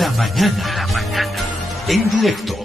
La mañana. La mañana. En directo.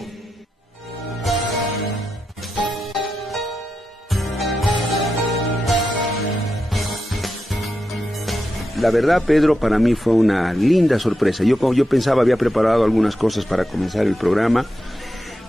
La verdad, Pedro, para mí fue una linda sorpresa. Yo, yo pensaba, había preparado algunas cosas para comenzar el programa,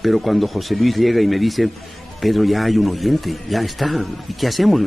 pero cuando José Luis llega y me dice, Pedro, ya hay un oyente, ya está, ¿y qué hacemos?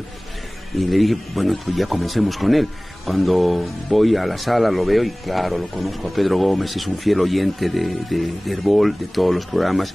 Y le dije, bueno, pues ya comencemos con él. Cuando voy a la sala lo veo y claro, lo conozco a Pedro Gómez, es un fiel oyente de, de, de Herbol, de todos los programas.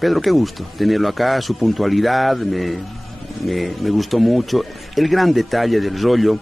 Pedro, qué gusto tenerlo acá, su puntualidad me, me, me gustó mucho. El gran detalle del rollo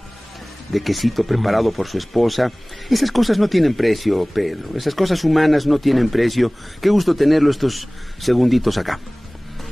de quesito preparado por su esposa. Esas cosas no tienen precio, Pedro. Esas cosas humanas no tienen precio. Qué gusto tenerlo estos segunditos acá.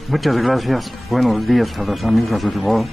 Muchas gracias. Buenos días a los amigos del Herbol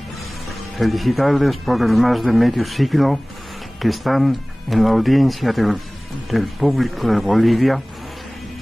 felicitarles por el más de medio siglo que están en la audiencia del, del público de Bolivia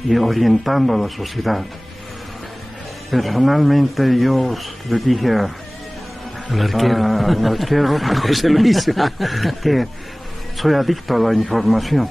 y orientando a la sociedad. Personalmente yo le dije a, al arquero, a, al arquero José Luis. que soy adicto a la información.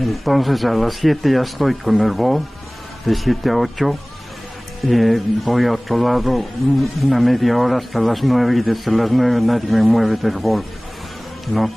Entonces a las 7 ya estoy con el BOL, de 7 a 8 eh, voy a otro lado una media hora hasta las 9 y desde las 9 nadie me mueve del bol. ¿no?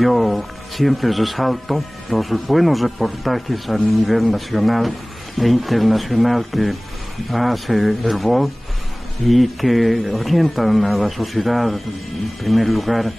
Yo siempre resalto los buenos reportajes a nivel nacional e internacional que hace el BOL y que orientan a la sociedad en primer lugar,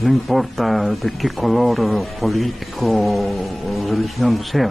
no importa de qué color político o religión sea,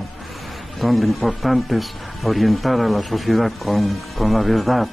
donde importante es orientar a la sociedad con, con, la verdad,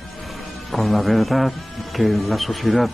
con la verdad que la sociedad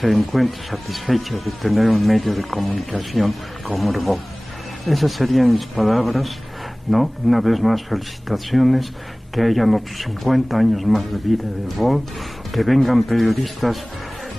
se encuentre satisfecha de tener un medio de comunicación como el BOL. Esas serían mis palabras, ¿no? Una vez más felicitaciones, que hayan otros 50 años más de vida del BOL, que vengan periodistas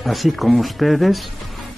así como ustedes,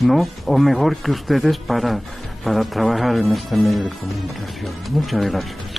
¿no? O mejor que ustedes para, para trabajar en este medio de comunicación. Muchas gracias.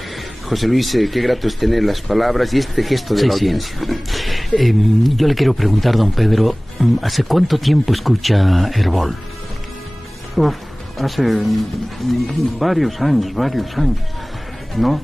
José Luis, eh, qué grato es tener las palabras y este gesto de Sí, la sí. audiencia. Eh, yo le quiero preguntar, don Pedro, mm, ¿hace cuánto tiempo escucha Herbol? Uf, hace mm, varios años, varios años, ¿no?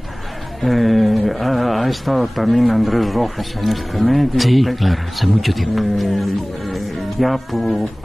Eh, ha, ha estado también Andrés Rojas en este medio. Sí, Pe- claro, hace mucho tiempo. Eh, eh, Yapo,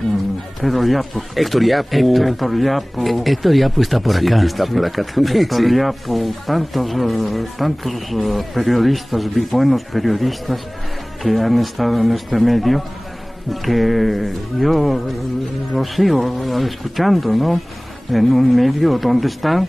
mm, Pedro Yapo. Héctor Yapu. Héctor. Héctor Yapo. Héctor Yapu está por Sí, acá. está por acá también. Héctor sí. Yapo, tantos, eh, tantos eh, periodistas, buenos periodistas que han estado en este medio que yo eh, los sigo escuchando, ¿no? En un medio donde están,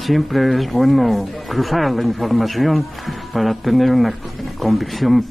siempre es bueno cruzar la información para tener una convicción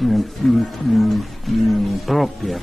mm, mm, mm, propia,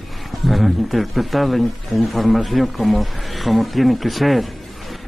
para interpretar la, la información como, como tiene que ser.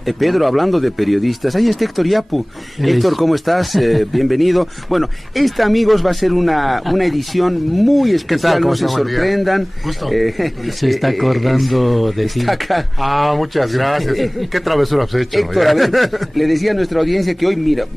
Eh, Pedro, hablando de periodistas, ahí está Héctor Yapu. Héctor, es- ¿cómo estás? Eh, bienvenido. Bueno, esta, amigos, va a ser una, una edición muy especial, ¿Cómo no se sorprendan. Gusto. Eh, Se está acordando de ti. Acá. Ah, muchas gracias. ¿Qué travesura has hecho? Héctor, a ver, le decía a nuestra audiencia que hoy, mira,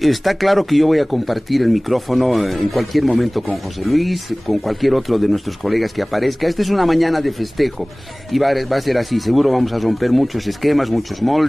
está claro que yo voy a compartir el micrófono en cualquier momento con José Luis, con cualquier otro de nuestros colegas que aparezca. Esta es una mañana de festejo y va a ser así. Seguro vamos a romper muchos esquemas, muchos moldes.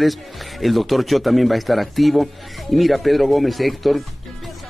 El doctor Cho también va a estar activo. Y mira, Pedro Gómez, Héctor,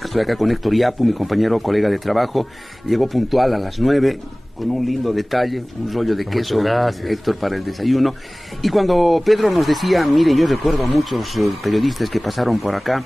estoy acá con Héctor Yapu, mi compañero, colega de trabajo, llegó puntual a las 9 con un lindo detalle, un rollo de Muchas queso, gracias. Héctor, para el desayuno. Y cuando Pedro nos decía, miren, yo recuerdo a muchos eh, periodistas que pasaron por acá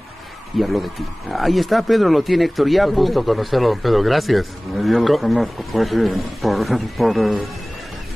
y habló de ti. Ahí está, Pedro, lo tiene Héctor Un Yapu. gusto conocerlo, don Pedro. Gracias. Yo lo Co- conozco pues eh, por, por, eh,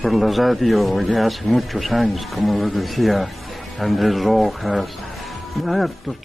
por la radio ya hace muchos años, como les decía Andrés Rojas,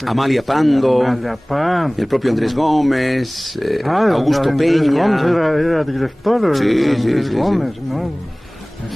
Amalia Pando, Amalia Pando, El propio Andrés Gómez, eh, Ah, Augusto Andrés Peña. Gómez era, era director, Sí, sí, Andrés sí, sí. Gómez, ¿no?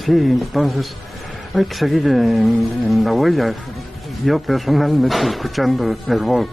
Sí, entonces hay que seguir en, en la huella. Yo personalmente escuchando el bol,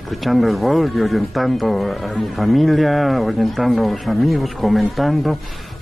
escuchando el bol y orientando a mi familia, orientando a los amigos, comentando.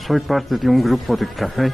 Soy parte de un grupo de café.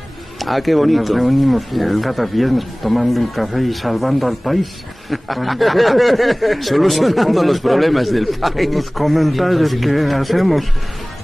Ah, qué Nos bonito. reunimos eh, cada viernes tomando un café y salvando al país. Solucionando los problemas del país. los comentarios que hacemos,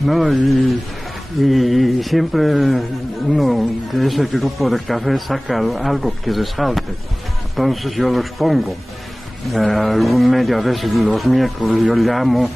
¿no? Y, y siempre uno de ese grupo de café saca algo que resalte. Entonces yo lo expongo. eh, algún medio, a veces los miércoles yo llamo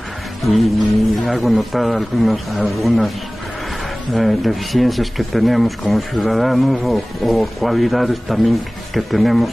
y hago notar algunos, algunas eh, deficiencias que tenemos como ciudadanos o, cualidades también que tenemos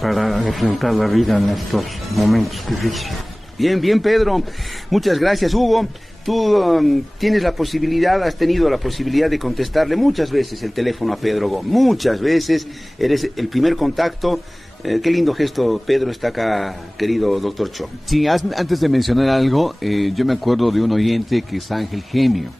para enfrentar la vida en estos momentos difíciles. Bien, bien Pedro, muchas gracias Hugo. Tú um, tienes la posibilidad, has tenido la posibilidad de contestarle muchas veces el teléfono a Pedro Gómez, muchas veces, eres el primer contacto. Eh, qué lindo gesto, Pedro está acá, querido doctor Cho. Sí, antes de mencionar algo, eh, yo me acuerdo de un oyente que es Ángel Gemio.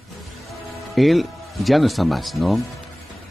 Él ya no está más, ¿no?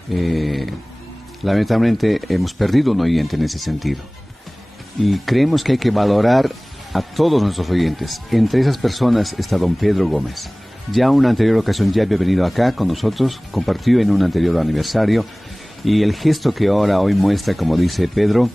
Eh, lamentablemente hemos perdido un oyente en ese sentido. Y creemos que hay que valorar a todos nuestros oyentes. Entre esas personas está don Pedro Gómez. Ya una anterior ocasión ya había venido acá con nosotros, compartió en un anterior aniversario y el gesto que ahora hoy muestra, como dice Pedro,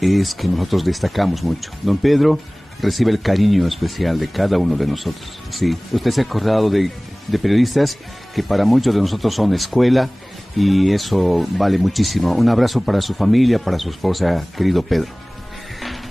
es que nosotros destacamos mucho. Don Pedro recibe el cariño especial de cada uno de nosotros. Sí, usted se ha acordado de, de periodistas que para muchos de nosotros son escuela y eso vale muchísimo. Un abrazo para su familia, para su esposa, querido Pedro.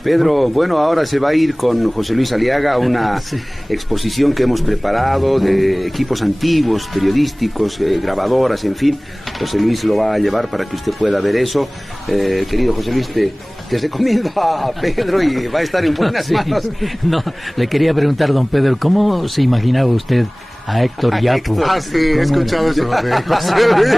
Pedro, bueno, ahora se va a ir con José Luis Aliaga a una exposición que hemos preparado de equipos antiguos, periodísticos, eh, grabadoras, en fin. José Luis lo va a llevar para que usted pueda ver eso. Eh, querido José Luis, te, te recomiendo a Pedro y va a estar en buenas manos. No, le quería preguntar, don Pedro, ¿cómo se imaginaba usted a Héctor Yapu. Ah, sí, he escuchado eso de José Luis.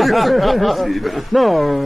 no,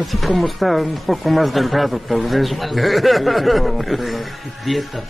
así como está, un poco más delgado tal vez. Dieta.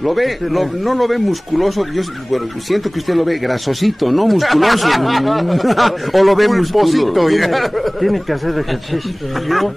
Lo ve, no lo ve musculoso, yo bueno, siento que usted lo ve grasosito, no musculoso. o lo ve musculoso. Tiene, que hacer ejercicio. Yo,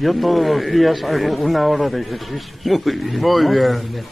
yo todos los días hago una hora de ejercicio. Muy bien. Muy bien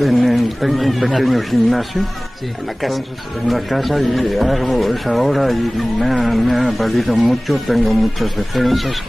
en, tengo un pequeño gimnasio. En la casa. En la casa y hago esa hora y me ha, valido mucho tengo muchas defensas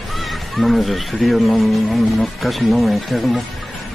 no me resfrío no, no, casi no me enfermo.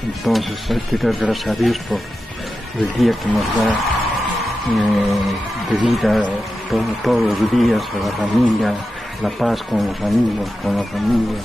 Entonces hay que dar gracias a Dios por el día que nos da eh, de vida todos los días a la familia la paz con los amigos con la familia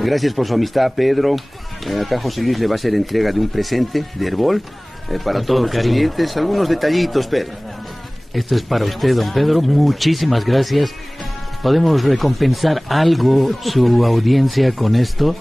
Gracias por su amistad, Pedro. Eh, acá José Luis le va a hacer entrega de un presente de Herbol eh, para todos los clientes. Algunos detallitos, Pedro. Esto es para usted, don Pedro. Muchísimas gracias. Podemos recompensar algo su audiencia con esto,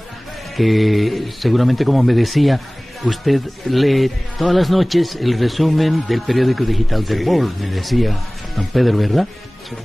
que seguramente, como me decía, usted lee todas las noches el resumen del periódico digital del Herbol, me decía don Pedro, ¿verdad? Sí.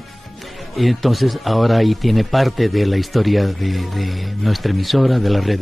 Entonces ahora ahí tiene parte de la historia de, nuestra emisora, de la red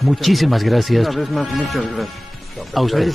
Muchísimas gracias. Una vez más, muchas gracias. A usted.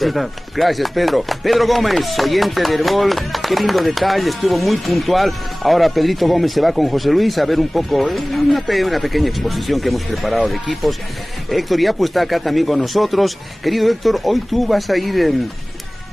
Gracias, Pedro. Pedro Gómez, oyente de Herbol. Qué lindo detalle, estuvo muy puntual. Ahora Pedrito Gómez se va con José Luis a ver un poco, eh, una, una pequeña exposición que hemos preparado de equipos. Héctor Yapu está acá también con nosotros. Querido Héctor, hoy tú vas a ir en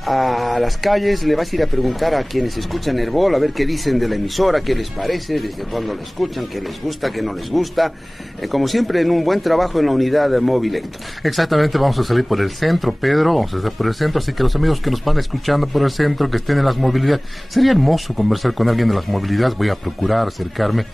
a las calles, le vas a ir a preguntar a quienes escuchan Herbol, a ver qué dicen de la emisora, qué les parece, desde cuándo la escuchan, qué les gusta, qué no les gusta. Eh, como siempre, en un buen trabajo en la unidad de móvil. Exactamente, vamos a salir por el centro, Pedro, vamos a estar por el centro, así que los amigos que nos van escuchando por el centro, que estén en las movilidades, sería hermoso conversar con alguien de las movilidades, voy a procurar acercarme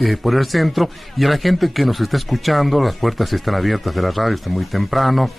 eh, por el centro. Y a la gente que nos está escuchando, las puertas están abiertas de la radio, está muy temprano.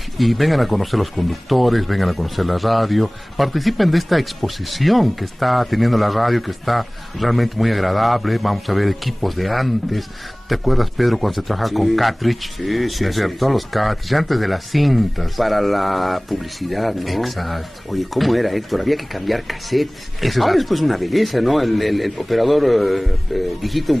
Y vengan a conocer los conductores, vengan a conocer la radio, participen de esta exposición que está teniendo la radio, que está realmente muy agradable. Vamos a ver equipos de antes, ¿Te acuerdas, Pedro, cuando se trabajaba con cartridge? Sí, sí. Todos los cartridge, antes de las cintas. Para la publicidad, ¿no? Exacto. Oye, ¿cómo era, Héctor? Había que cambiar cassettes. Ahora es pues una belleza, ¿no? El, operador eh, eh, digita un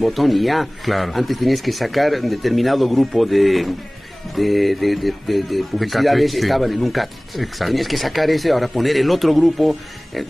botón y ya. Claro. Antes tenías que sacar un determinado grupo de de, de, publicidades estaban en un cat. Tenías que sacar ese, ahora poner el otro grupo. Eh,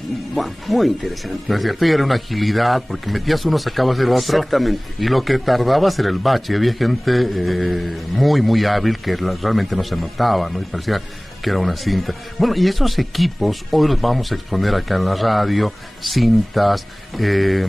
muy interesante. No es cierto, y era una agilidad, porque metías uno, sacabas el otro. Exactamente. Y lo que tardabas era el bache. Había gente eh, muy, muy hábil que realmente no se notaba, ¿no? Y parecía que era una cinta. Bueno, y esos equipos hoy los vamos a exponer acá en la radio, cintas, eh,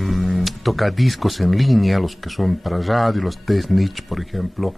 tocadiscos en línea, los que son para radio, los test niche, por ejemplo.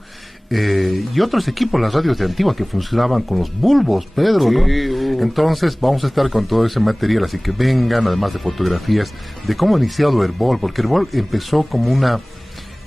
Eh, y otros equipos, las radios de Antigua, que funcionaban con los bulbos, Pedro, ¿no? Uh. Entonces vamos a estar con todo ese material, así que vengan, además de fotografías, de cómo ha iniciado Herbol, porque Herbol empezó como una,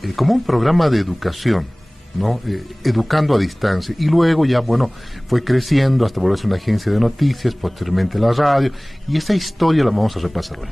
eh, como un programa de educación, ¿no? Eh, educando a distancia. Y luego ya, bueno, fue creciendo hasta volverse una agencia de noticias, posteriormente la radio, y esa historia la vamos a repasar hoy.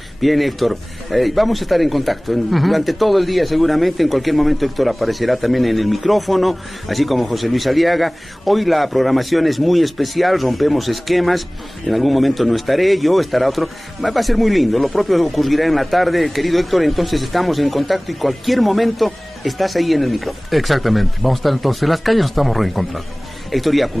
Bien, Héctor, eh, vamos a estar en contacto. Durante todo el día seguramente, en cualquier momento Héctor aparecerá también en el micrófono, así como José Luis Aliaga. Hoy la programación es muy especial, rompemos esquemas, en algún momento no estaré, yo estará otro, va, va a ser muy lindo, lo propio ocurrirá en la tarde, querido Héctor, entonces estamos en contacto y cualquier momento estás ahí en el micrófono. Exactamente, vamos a estar entonces en las calles, nos estamos reencontrando. Héctor Iacu,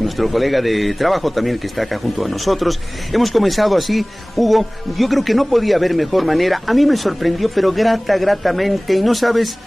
nuestro colega de trabajo también que está acá junto a nosotros. Hemos comenzado así, Hugo, yo creo que no podía haber mejor manera. A mí me sorprendió, pero grata, gratamente, y no sabes,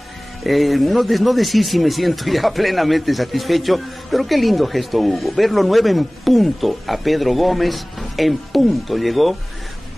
eh, no, no decir si me siento ya plenamente satisfecho, pero qué lindo gesto, Hugo. Verlo nueve en punto a Pedro Gómez, en punto llegó,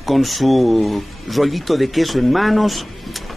con su rollito de queso en manos.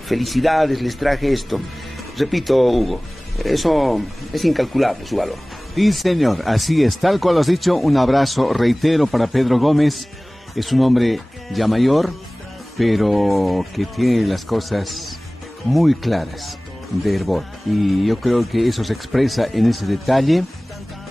Felicidades, les traje esto. Repito, Hugo, eso es incalculable su valor. Sí, señor, así es, tal cual has dicho, un abrazo, reitero, para Pedro Gómez. Es un hombre ya mayor, pero que tiene las cosas muy claras de Herbol. Y yo creo que eso se expresa en ese detalle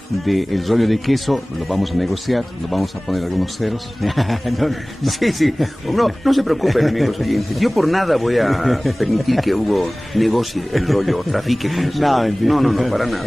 del rollo de queso. Lo vamos a negociar, lo vamos a poner algunos ceros. No, no. Sí, sí. No, no se preocupen, amigos oyentes. Yo por nada voy a permitir que Hugo negocie el rollo o trafique con ese No. No, no, no, para nada.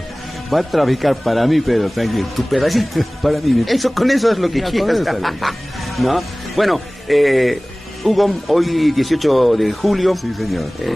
Va a traficar para mí, Pedro, tranquilo. Tu pedacito. Para mí. Eso, con eso es lo que quieras. ¿No? Bueno, eh, Hugo, hoy 18 de julio, Sí, señor. eh,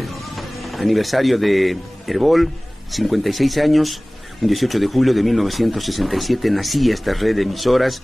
aniversario de Herbol, 56 años, un 18 de julio de 1967 nacía esta red de emisoras,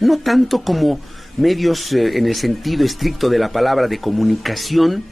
no tanto como medios eh, en el sentido estricto de la palabra de comunicación,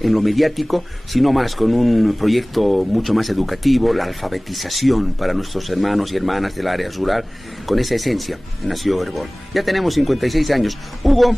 en lo mediático, sino más con un proyecto mucho más educativo, la alfabetización para nuestros hermanos y hermanas del área rural. Con esa esencia nació Herbol. Ya tenemos 56 años. Hugo,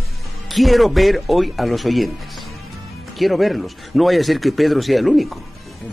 quiero ver hoy a los oyentes. Quiero verlos. No vaya a ser que Pedro sea el único.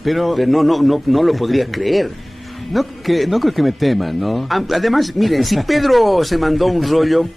Pero Pero no, no, no, no lo podría creer. No, que, no creo que me teman, ¿no? Además, miren, si Pedro se mandó un rollo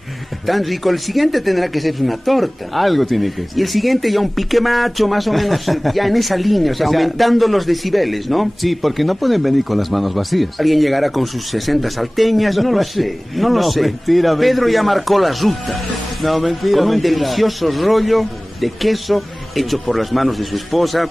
tan rico, el siguiente tendrá que ser una torta. Algo tiene que Y ser. el siguiente ya un pique macho, más o menos, ya en esa línea, o sea, O sea, aumentando los decibeles, ¿no? Sí, porque no pueden venir con las manos vacías. Alguien llegará con sus 60 salteñas, no lo sé, no lo No, sé. mentira, Pedro ya marcó la ruta, No, mentira. con un mentira. delicioso rollo de queso hecho por las manos de su esposa.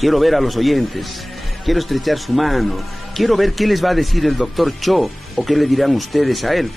Quiero ver a los oyentes, quiero estrechar su mano, quiero ver qué les va a decir el doctor Cho o qué le dirán ustedes a él.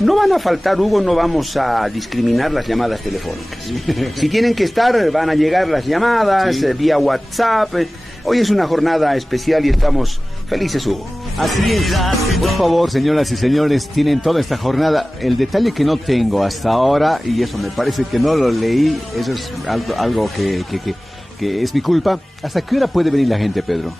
No van a faltar, Hugo, no vamos a discriminar las llamadas telefónicas. Si tienen que estar, van a llegar las llamadas Sí. eh, vía WhatsApp. eh. Hoy es una jornada especial y estamos felices, Hugo. Así es. Por favor, señoras y señores, tienen toda esta jornada. El detalle que no tengo hasta ahora, y eso me parece que no lo leí, eso es algo, algo que, que, que, que es mi culpa. ¿Hasta qué hora puede venir la gente, Pedro?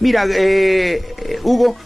Mira, eh, eh, Hugo,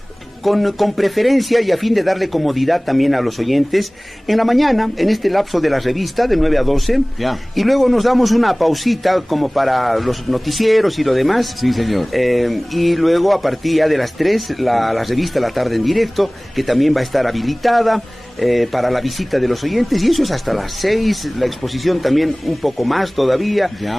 con, con preferencia y a fin de darle comodidad también a los oyentes, en la mañana, en este lapso de la revista, de 9 a 12, Ya. y luego nos damos una pausita como para los noticieros y lo demás. Sí, señor. Eh, y luego a partir ya de las 3, la, la revista La Tarde en Directo, que también va a estar habilitada eh, para la visita de los oyentes, y eso es hasta las 6, la exposición también un poco más todavía. Ya.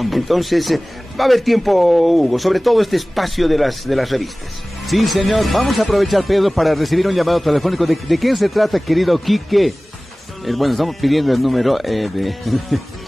Entonces, eh, va a haber tiempo, Hugo, sobre todo este espacio de las, de las revistas. Sí, señor. Vamos a aprovechar, Pedro, para recibir un llamado telefónico. ¿De, de quién se trata, querido Quique? Eh, bueno, estamos pidiendo el número eh,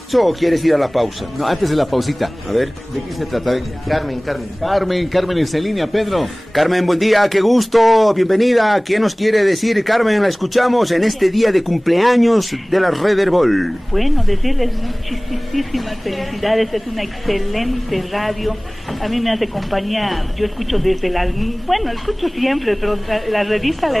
¿O quieres ir a la pausa? no, antes de la pausita. A ver. ¿De quién se trata? Carmen, Carmen. Carmen, Carmen está en línea, Pedro. Carmen, buen día, qué gusto, bienvenida. ¿Qué nos quiere decir, Carmen? La escuchamos en este día de cumpleaños de la Red Herbol. Bueno, decirles muchísimas felicidades, es una excelente radio. A mí me hace compañía, yo escucho desde las, bueno, escucho siempre, pero la, la revista la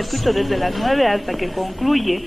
escucho desde las 9 hasta que concluye.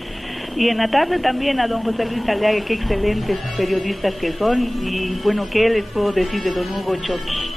Y en la tarde también a don José Luis Aliaga, qué excelentes periodistas que son. Y bueno, ¿qué les puedo decir de don Hugo Choqui?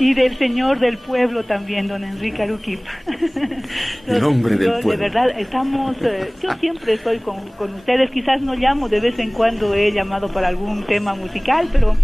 Y del señor del pueblo también, don Enrique Aruquipa. El hombre del Yo, de pueblo. verdad, estamos, eh, yo siempre estoy con, con ustedes, quizás no llamo, de vez en cuando he llamado para algún tema musical, pero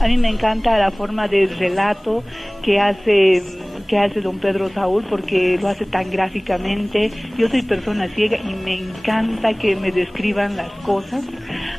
a mí me encanta la forma de relato que hace que hace don Pedro Saúl porque lo hace tan gráficamente. Yo soy persona ciega y me encanta que me describan las cosas,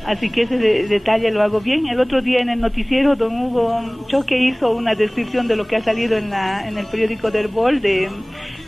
así que ese detalle lo hago bien. El otro día en el noticiero don Hugo Choque hizo una descripción de lo que ha salido en, la, en el periódico del Bol de,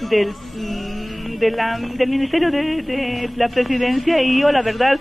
del... Mm, de del Ministerio de, de la Presidencia y yo la verdad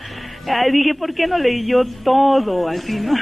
dije, ¿por qué no leí yo todo así, no?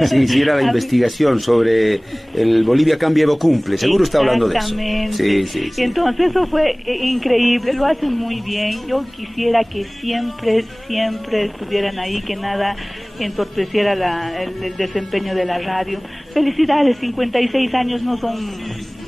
Sí, sí, era la investigación sobre el Bolivia cambia o cumple. Seguro está hablando de eso. Sí, sí, sí. Y entonces eso fue eh, increíble, lo hacen muy bien. Yo quisiera que siempre, siempre estuvieran ahí, que nada entorpeciera la, el, desempeño de la radio. Felicidades, 56 años no son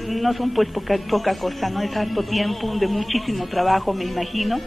no son pues poca, poca cosa, ¿no? Es harto tiempo, de muchísimo trabajo, me imagino.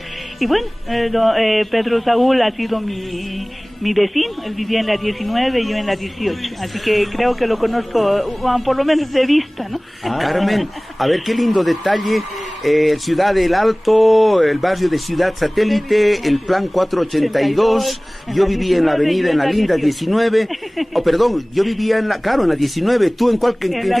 Y bueno, eh, eh, Pedro Saúl ha sido mi, mi vecino, él vivía en la 19 y yo en la 18, así que creo que lo conozco por lo menos de vista, ¿no? Ah. Carmen, a ver qué lindo detalle, eh, Ciudad del Alto, el barrio de Ciudad Satélite, el Plan 482, yo vivía en la avenida, en la linda 19, oh perdón, yo vivía en la, claro, en la 19, ¿tú en cuál? En, la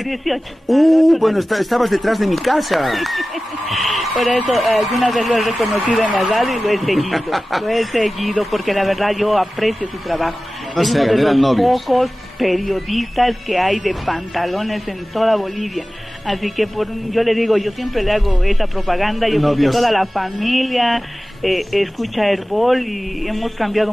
18. Uh, bueno, estabas detrás de mi casa. Por eso alguna vez lo he reconocido en la radio y lo he seguido, lo he seguido porque la verdad yo aprecio su trabajo. es uno de los pocos periodistas que hay de pantalones en toda Bolivia. Así que por, yo le digo, yo siempre le hago esa propaganda. Yo creo que toda la familia eh, escucha Herbol y hemos cambiado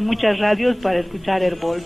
muchas radios para escuchar Herbol.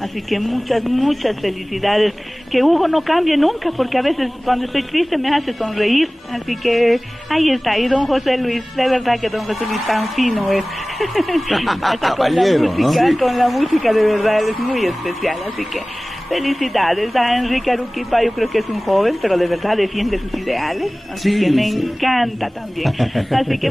Así que muchas, muchas felicidades. Que Hugo no cambie nunca, porque a veces cuando estoy triste me hace sonreír. Así que ahí está. Y don José Luis, de verdad que don José Luis tan fino es. con la música, con la música de verdad, es muy especial. Así que Felicidades a Enrique Aruquipa, yo creo que es un joven, pero de verdad defiende sus ideales, así que me encanta también. Así que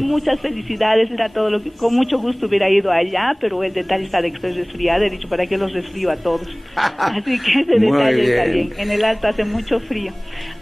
muchas felicidades, era todo lo que, con mucho gusto hubiera ido allá, pero el detalle está de que estoy resfriada, he dicho, ¿para qué los resfrío a todos? Así que ese detalle está bien, en el alto hace mucho frío.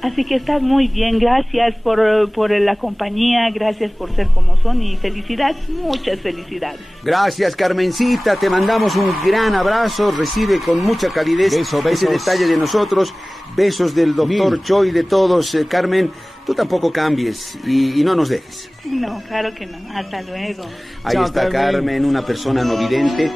Así que está muy bien, gracias por, por la compañía, gracias por ser como son y felicidades, muchas felicidades. Gracias Carmencita, te mandamos un gran abrazo, recibe con mucha calidez ese detalle de nosotros. Besos del doctor Choi, de todos. Eh, Carmen, tú tampoco cambies y, no nos dejes. No, claro que no. Hasta luego. Ahí está Carmen. una persona no vidente.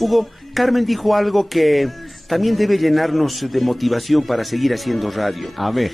Hugo, Carmen dijo algo que también debe llenarnos de motivación para seguir haciendo radio. A ver.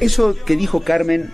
Eso que dijo Carmen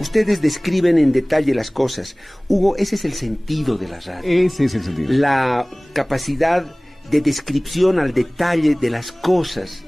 Ustedes describen en detalle las cosas. Hugo, ese es el sentido de la radio. Ese es el sentido. La capacidad de descripción al detalle de las cosas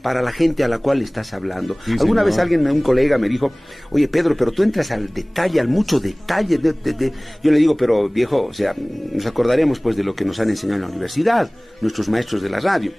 para la gente a la cual estás hablando. Alguna vez alguien, un colega me dijo, oye Pedro, pero tú entras al detalle, al mucho detalle. De, Yo le digo, pero viejo, o sea, nos acordaremos pues de lo que nos han enseñado en la universidad, nuestros maestros de la radio.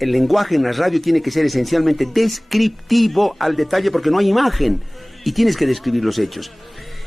el lenguaje en la radio tiene que ser esencialmente descriptivo al detalle porque no hay imagen y tienes que describir los hechos.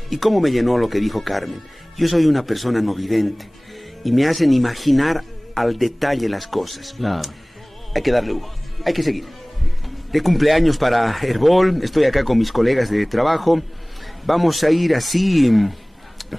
¿Y cómo me llenó lo que dijo Carmen? Yo soy una persona no vidente y me hacen imaginar al detalle las cosas. Hay que darle Hugo, hay que seguir. De cumpleaños para Herbol, estoy acá con mis colegas de trabajo. Vamos a ir así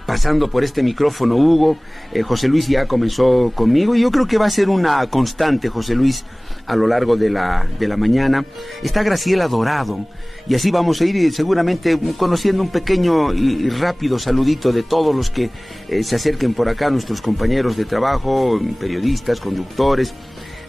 pasando por este micrófono, Hugo. Eh, José Luis ya comenzó conmigo y yo creo que va a ser una constante, José Luis, a lo largo de la, de la mañana. Está Graciela Dorado y así vamos a ir seguramente conociendo un pequeño y, rápido saludito de todos los que eh, se acerquen por acá, nuestros compañeros de trabajo, periodistas, conductores.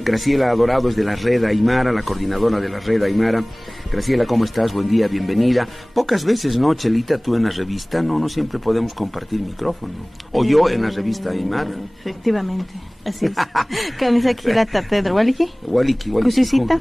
Graciela Dorado es de la Red Aymara, la coordinadora de la Red Aymara. Graciela, ¿cómo estás? Buen día, bienvenida. Pocas veces, ¿no, Chelita, tú en la revista? No, no siempre podemos compartir micrófono. O yo en la revista Aymara. Efectivamente, así es. Camisa Kirata Pedro, ¿waliki? Waliki, waliki. Cuchicita,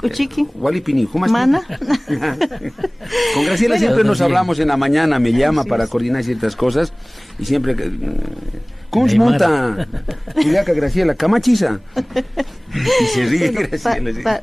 cuchiqui. Walipini, Mana. Con Graciela siempre nos hablamos en la mañana, me llama para coordinar ciertas cosas y siempre... ¿Cómo se monta? Juliaca Graciela, Camachiza. Y se ríe Graciela.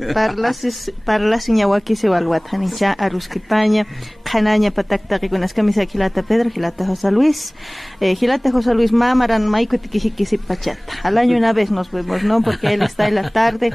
Parla siñawaki se walwatanicha arusquipaña, canaña patacta ricunas camisa gilata Pedro, gilata José Luis, eh, gilata José Luis mamaran maico tiquijikisi pachata. Al año una vez nos vemos, ¿no? Porque él está en la tarde.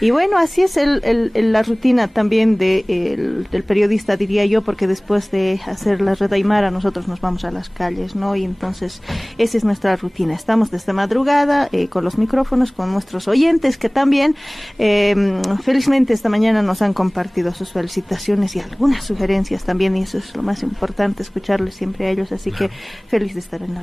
Y bueno, así es el, el, la rutina también de, el, del periodista, diría yo, porque después de hacer la red Aymara nosotros nos vamos a las calles, ¿no? Y entonces esa es nuestra rutina. Estamos desde madrugada eh, con los micrófonos, con nuestros oyentes que también. Eh, felizmente esta mañana nos han compartido sus felicitaciones y algunas sugerencias también, y eso es lo más importante, escucharles siempre a ellos, así que feliz de estar en la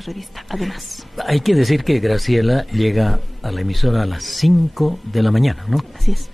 revista. Además. Hay que decir que Graciela llega a la emisora a las 5 de la mañana, ¿no? Así es.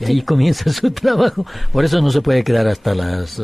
Y ahí comienza su trabajo. Por eso no se puede quedar hasta las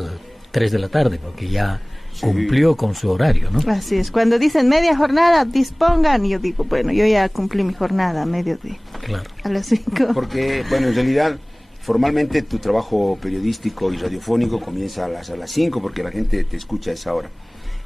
3 de la tarde, porque ya cumplió con su horario, ¿no? Así es. Cuando dicen media jornada, dispongan. Y yo digo, bueno, yo ya cumplí mi jornada a medio de. Claro. A las 5. Porque, bueno, en realidad, formalmente tu trabajo periodístico y radiofónico comienza a las a las 5 porque la gente te escucha a esa hora.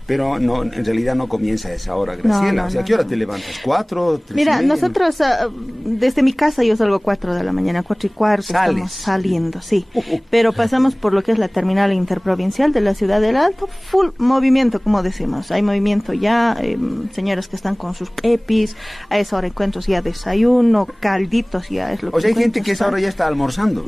Pero no, en realidad no comienza a esa hora, Graciela. no, o sea, ¿a qué hora no. te levantas? ¿Cuatro? tres y Mira, media? nosotros, ah, desde mi casa yo salgo 4 de la mañana, 4 y cuarto, Sales. estamos saliendo, sí. Pero pasamos por lo que es la terminal interprovincial de la ciudad del Alto, full movimiento, como decimos. Hay movimiento ya, eh, señoras que están con sus epis, a esa hora encuentros ya desayuno, calditos ya es lo O sea, hay gente que a esa hora ya está almorzando.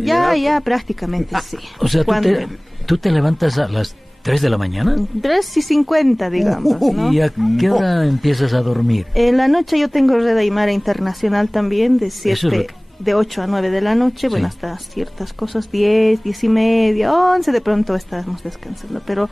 Ya, ya, prácticamente sí. O sea, tú te, tú te levantas a las 3 de la mañana. Tres y 50, digamos, ¿no? ¿Y a qué hora empiezas a dormir? En la noche yo tengo Red Aymara Internacional también, de Eso es 7, lo que- de 8 a 9 de la noche, bueno, Sí. hasta ciertas cosas, 10, 10 y media, 11 de pronto estamos descansando, pero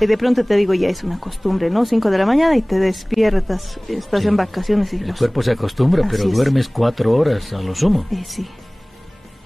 eh, de pronto te digo, ya es una costumbre, ¿no? 5 de la mañana y te despiertas, estás Sí. en vacaciones y El los- cuerpo se acostumbra, pero es. duermes cuatro horas a lo sumo. eh, sí.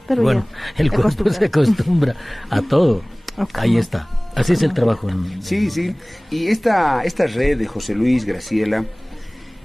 Pero bueno, ya, el cuerpo se acostumbra a todo. Ahí está. Así es el trabajo. En, Sí, sí. Y esta, esta red de José Luis Graciela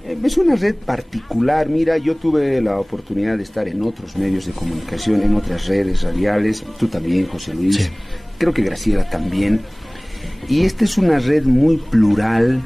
eh, es una red particular. Mira, yo tuve la oportunidad de estar en otros medios de comunicación, en otras redes radiales. Tú también, José Luis. Sí. Creo que Graciela también. Y esta es una red muy plural,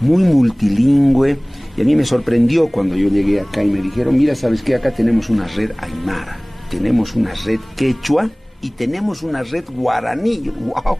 muy multilingüe. Y a mí me sorprendió cuando yo llegué acá y me dijeron, mira, ¿sabes qué? Acá tenemos una red aymara, tenemos una red quechua y tenemos una red guaraní. ¡Wow!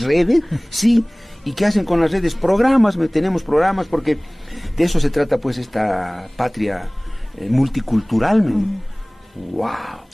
¿Redes? Sí. ¿Y qué hacen con las redes? Programas, tenemos programas porque de eso se trata pues esta patria eh, multicultural. ¡Wow!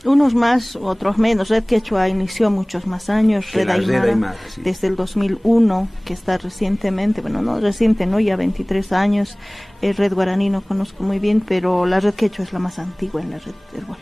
Unos más, otros menos. Red Quechua inició muchos más años. Red la Red Aymara, Aymara, sí. desde el 2001, que está recientemente, bueno, no reciente, ¿no? Ya 23 años. Eh, Red Guaraní no conozco muy bien, pero la Red Quechua es la más antigua en la Red Herbol.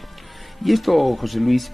Y esto, José Luis,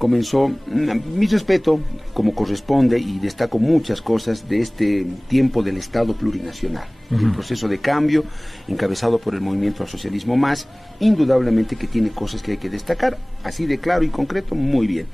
comenzó, mm, mi respeto, como corresponde, y destaco muchas cosas de este tiempo del Estado plurinacional, del Ujú. proceso de cambio encabezado por el movimiento al socialismo más, indudablemente que tiene cosas que hay que destacar, así de claro y concreto, muy bien.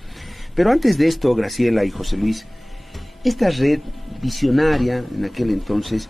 Pero antes de esto, Graciela y José Luis, esta red visionaria en aquel entonces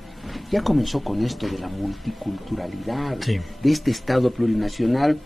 ya comenzó con esto de la multiculturalidad, Sí. de este Estado plurinacional.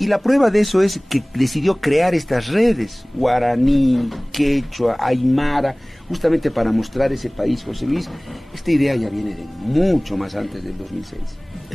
Y la prueba de eso es que decidió crear estas redes, guaraní, quechua, aymara, justamente para mostrar ese país, José Luis. Esta idea ya viene de mucho más antes del 2006.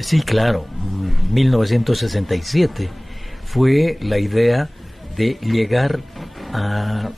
Sí, claro. mm, 1967 fue la idea de llegar a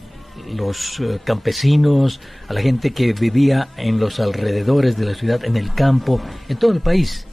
los eh, campesinos, a la gente que vivía en los alrededores de la ciudad, en el campo, en todo el país,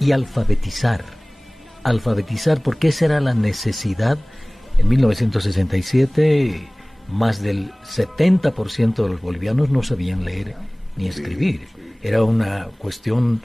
y alfabetizar. Alfabetizar, porque esa era la necesidad. En 1967, más del 70% de los bolivianos no sabían leer ni escribir. Era una cuestión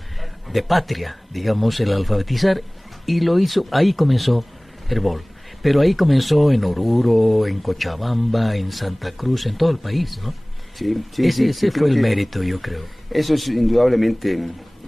de patria, digamos, el alfabetizar, y lo hizo, ahí comenzó Herbol. Pero ahí comenzó en Oruro, en Cochabamba, en Santa Cruz, en todo el país, ¿no? Sí, sí, ese sí, ese fue el mérito, yo creo. Eso es indudablemente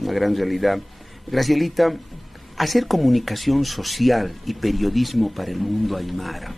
una gran realidad. Gracielita, hacer comunicación social y periodismo para el mundo aymara.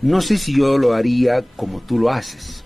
No sé si yo lo haría como tú lo haces.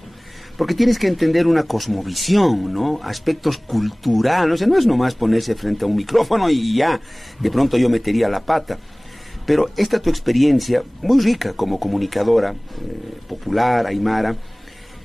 Porque tienes que entender una cosmovisión, ¿no? Aspectos culturales. No es nomás ponerse frente a un micrófono y ya, de pronto yo metería la pata. Pero esta tu experiencia, muy rica como comunicadora eh, popular, aymara,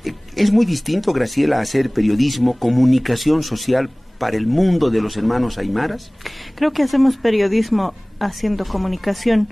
eh, es muy distinto, Graciela, hacer periodismo, comunicación social para el mundo de los hermanos aymaras. Creo que hacemos periodismo haciendo comunicación.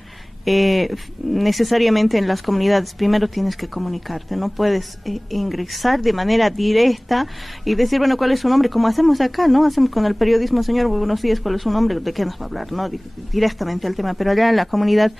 Eh, necesariamente en las comunidades primero tienes que comunicarte, no puedes eh, ingresar de manera directa y decir, bueno, ¿cuál es su nombre? Como hacemos acá, ¿no? Hacemos con el periodismo, señor, buenos días, ¿cuál es su nombre? ¿De qué nos va a hablar? ¿No? Di- Directamente al tema, pero allá en la comunidad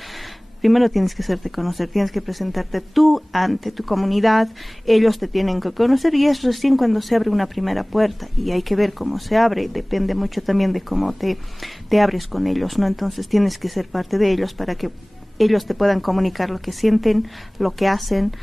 primero tienes que hacerte conocer, tienes que presentarte tú ante tu comunidad, ellos te tienen que conocer y es recién cuando se abre una primera puerta y hay que ver cómo se abre, depende mucho también de cómo te, te abres con ellos, ¿no? Entonces tienes que ser parte de ellos para que ellos te puedan comunicar lo que sienten, lo que hacen,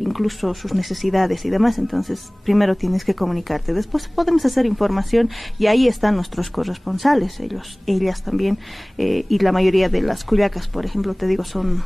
incluso sus necesidades y demás. Entonces, primero tienes que comunicarte. Después podemos hacer información y ahí están nuestros corresponsales, ellos, ellas también. Eh, y la mayoría de las cuyacas, por ejemplo, te digo, son mm,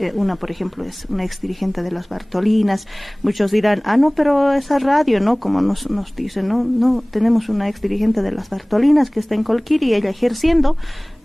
eh, una, por ejemplo, es una ex dirigente de las Bartolinas. Muchos dirán, ah, no, pero esa radio, ¿no? Como nos, nos dicen, no, no, tenemos una ex dirigente de las Bartolinas que está en Colquiri ella ejerciendo,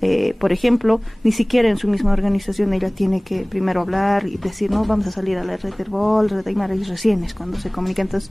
eh, por ejemplo, ni siquiera en su misma organización ella tiene que primero hablar y decir, no, vamos a salir a la red del bol, red y recién es cuando se comunica. Entonces,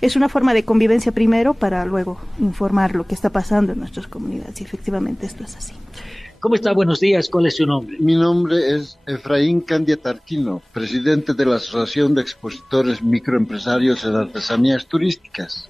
es una forma de convivencia primero para luego informar lo que está pasando en nuestras comunidades y efectivamente esto es así. ¿Cómo está? Buenos días. ¿Cuál es su nombre? Mi nombre es Efraín Candia Tarquino, presidente de la Asociación de Expositores Microempresarios en Artesanías Turísticas.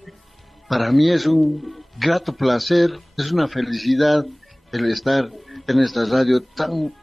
Para mí es un grato placer, es una felicidad el estar en esta radio tan,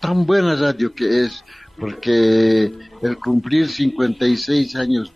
tan buena radio que es, porque el cumplir 56 años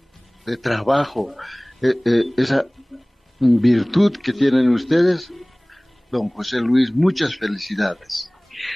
de trabajo, eh, eh, esa virtud que tienen ustedes, don José Luis, muchas felicidades.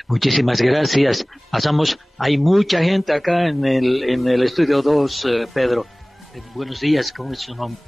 Muchísimas gracias. Pasamos, hay mucha gente acá en el, en el estudio 2, eh, Pedro. Eh, buenos días, ¿cómo es su nombre?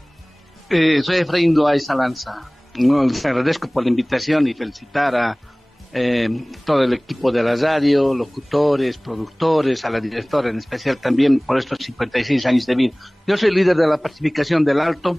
Eh, soy Efraín Duay Salanza. Les agradezco por la invitación y felicitar a todo el equipo de la radio, locutores, productores, a la directora en especial también por estos 56 años de vida. Yo soy líder de la pacificación del Alto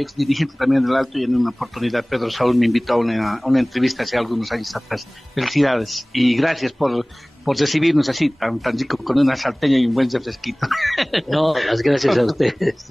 ex dirigente también del Alto, y en una oportunidad Pedro Saúl me invitó a una, entrevista hace algunos años atrás. Felicidades y gracias por, por recibirnos así, tan, tan rico, con una salteña y un buen refresquito. No, las gracias a ustedes.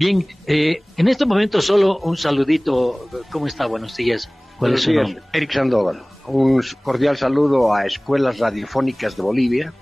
Bien, eh, en este momento solo un saludito. ¿Cómo está? Buenos días. ¿Cuál es su nombre? Eric Sandoval. Un cordial saludo a Escuelas Radiofónicas de Bolivia.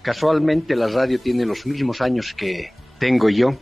Casualmente la radio tiene los mismos años que tengo yo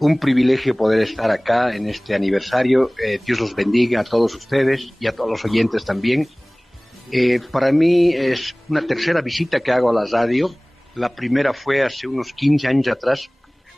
un privilegio poder estar acá en este aniversario. Eh, Dios los bendiga a todos ustedes y a todos los oyentes también. Eh, para mí es una tercera visita que hago a la radio. La primera fue hace unos 15 años atrás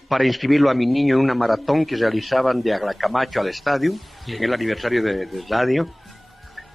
para inscribirlo a mi niño en una maratón que realizaban de Aglacamacho al estadio, en el aniversario de, de, radio.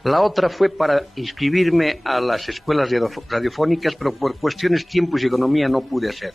La otra fue para inscribirme a las escuelas radiofónicas, pero por cuestiones, tiempos y economía no pude hacer.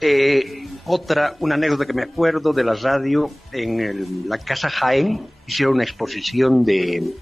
Eh, otra, una anécdota que me acuerdo de la radio en la Casa Jaén, hicieron una exposición de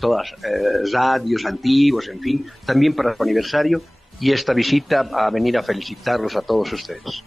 todas eh, radios antiguos, en fin, también para su aniversario, y esta visita a venir a felicitarlos a todos ustedes.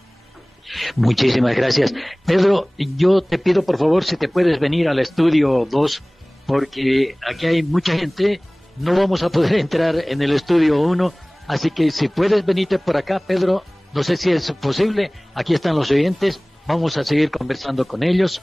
Muchísimas gracias. Pedro, yo te pido por favor si te puedes venir al estudio 2, porque aquí hay mucha gente, no vamos a poder entrar en el estudio 1, así que si puedes venirte por acá, Pedro, no sé si es posible. Aquí están los oyentes. Vamos a seguir conversando con ellos.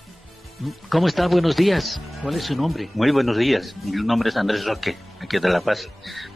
¿Cómo está? Buenos días. ¿Cuál es su nombre? Muy buenos días. Mi nombre es Andrés Roque, aquí de La Paz.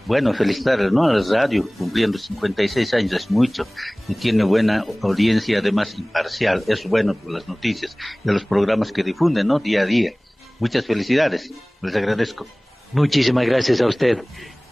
Bueno, felicitarles, ¿no? A la radio, cumpliendo 56 años es mucho y tiene buena audiencia, además imparcial. Es bueno por las noticias y los programas que difunden, ¿no? Día a día. Muchas felicidades. Les agradezco. Muchísimas gracias a usted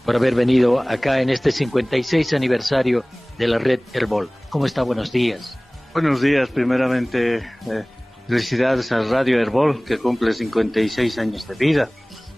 por haber venido acá en este 56 aniversario de la red Herbol. ¿Cómo está? Buenos días. Buenos días, primeramente eh, felicidades a Radio Herbol que cumple 56 años de vida.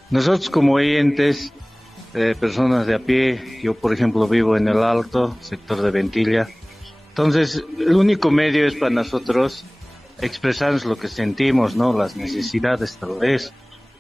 Nosotros como oyentes, eh, personas de a pie, yo por ejemplo vivo en el Alto, sector de Ventilla, entonces el único medio es para nosotros expresarnos lo que sentimos, ¿no? Las necesidades tal vez.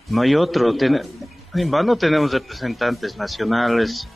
No hay otro. En vano tenemos representantes nacionales,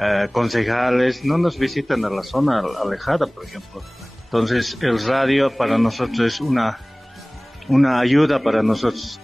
eh, concejales, no nos visitan a la zona alejada, por ejemplo. Entonces, el radio para nosotros es una, una ayuda para nosotros,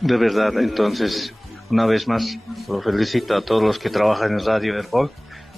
de verdad. Entonces, una vez más, lo felicito a todos los que trabajan en Radio Herbol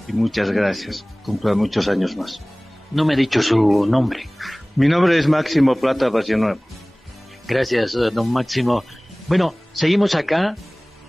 y muchas gracias. Cumplan muchos años más. No me ha dicho su nombre. Mi nombre es Máximo Plata Nuevo. Gracias, don Máximo. Bueno, seguimos acá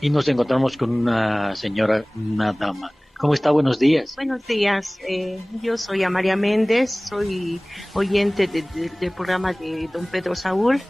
y nos encontramos con una señora, una dama. ¿Cómo está? Buenos días. Buenos días. Eh, yo soy María Méndez, soy oyente del programa de don Pedro Saúl.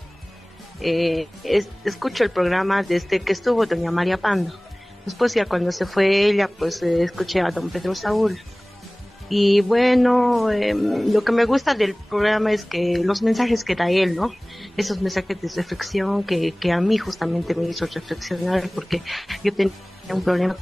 Eh, escucho el programa desde que estuvo doña María Pando. Después ya cuando se fue ella, pues eh, escuché a don Pedro Saúl. Y bueno, em, lo que me gusta del programa es que los mensajes que da él, ¿no? Esos mensajes de reflexión que, que a mí justamente me hizo reflexionar porque yo tenía un problema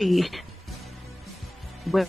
y bueno,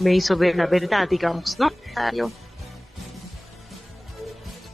me hizo ver la verdad, digamos, ¿no?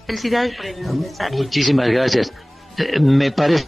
Felicidades por el aniversario. Muchísimas gracias. Eh, me parece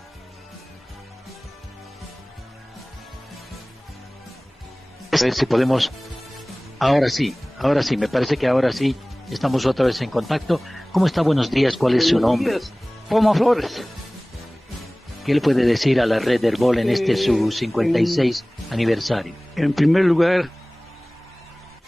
a ver si podemos ahora sí, ahora sí, me parece que ahora sí estamos otra vez en contacto. ¿Cómo está? Buenos días, ¿cuál es su nombre? Poma Flores. ¿Qué le puede decir a la red Herbol en este su 56 aniversario? En primer lugar,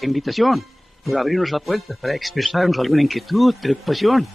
invitación por abrirnos la puerta para expresarnos alguna inquietud, preocupación.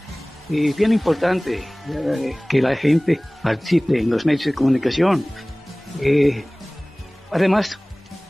Y bien importante eh, que la gente participe en los medios de comunicación. Eh, además,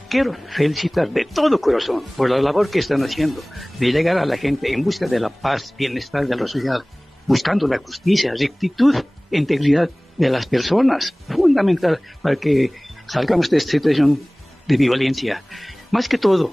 quiero felicitar de todo corazón por la labor que están haciendo de llegar a la gente en busca de la paz, bienestar de la sociedad, buscando la justicia, rectitud, integridad de las personas, fundamental para que salgamos de esta situación de violencia. Más que todo,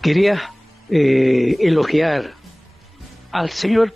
quería eh, elogiar al señor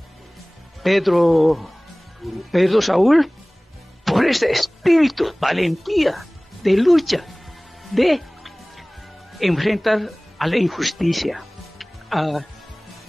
Pedro, Pedro Saúl por ese espíritu, valentía, de lucha, de enfrentar a la injusticia, a,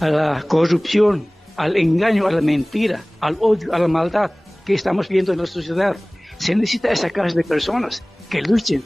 la corrupción, al engaño, a la mentira, al odio, a la maldad que estamos viendo en la sociedad. Se necesita esa clase de personas que luchen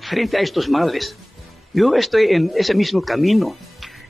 frente a estos males. Yo estoy en ese mismo camino.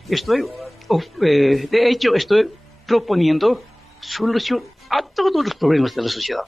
Estoy, eh, de hecho, estoy proponiendo solución a todos los problemas de la sociedad.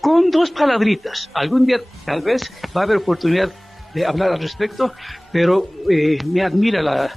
Con dos palabritas. Algún día tal vez va a haber oportunidad de hablar al respecto, pero eh, me admira la,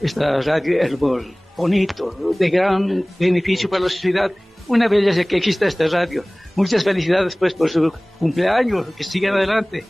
esta radio Herbol, bonito, de gran beneficio para la sociedad. Una belleza que exista esta radio. Muchas felicidades pues por su cumpleaños, que sigan adelante.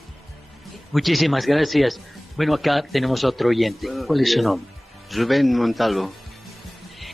Muchísimas gracias. Bueno, acá tenemos otro oyente. ¿Cuál es su nombre? Rubén Montalvo.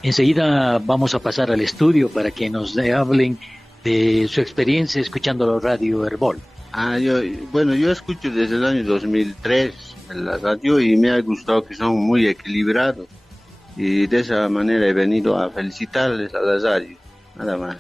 Enseguida vamos a pasar al estudio para que nos hablen de su experiencia escuchando la radio Herbol. Ah, yo, bueno, yo escucho desde el año 2003 en la radio y me ha gustado que son muy equilibrados. Y de esa manera he venido a felicitarles a la radio, nada más.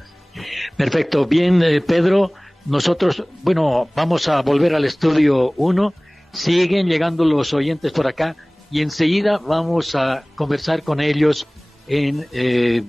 Perfecto, bien, eh, Pedro. Nosotros, bueno, vamos a volver al estudio 1. Siguen llegando los oyentes por acá y enseguida vamos a conversar con ellos en, eh,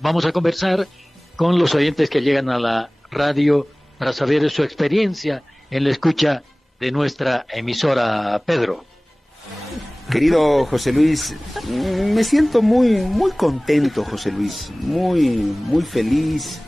vamos a conversar con los oyentes que llegan a la radio para saber su experiencia en la escucha de nuestra emisora Pedro. Querido José Luis, me siento muy muy contento, José Luis, muy muy feliz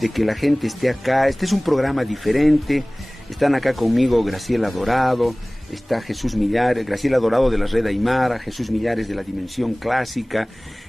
de que la gente esté acá. Este es un programa diferente. Están acá conmigo Graciela Dorado, está Jesús Millares, Graciela Dorado de la Red Aymara, Jesús Millares de la Dimensión Clásica,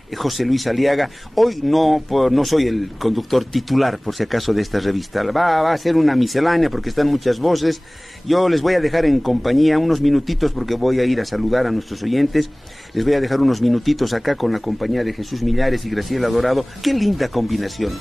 eh, José Luis Aliaga. Hoy no, no soy el conductor titular, por si acaso, de esta revista. Va, va a ser una miscelánea porque están muchas voces. Yo les voy a dejar en compañía unos minutitos porque voy a ir a saludar a nuestros oyentes. Les voy a dejar unos minutitos acá con la compañía de Jesús Millares y Graciela Dorado. Qué linda combinación.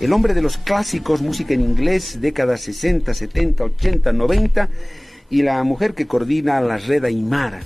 El hombre de los clásicos, música en inglés, décadas 60, 70, 80, 90 y la mujer que coordina la red Aymara.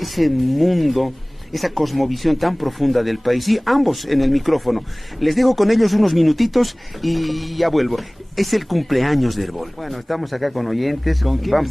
Ese mundo, esa cosmovisión tan profunda del país. Y ambos en el micrófono. Les dejo con ellos unos minutitos y ya vuelvo. Es el cumpleaños del Herbol. Bueno, estamos acá con oyentes.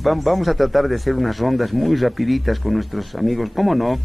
vamos a tratar de hacer unas rondas muy rapiditas con nuestros amigos. ¿Cómo no?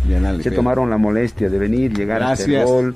Se tomaron la molestia de venir, llegar a este Herbol,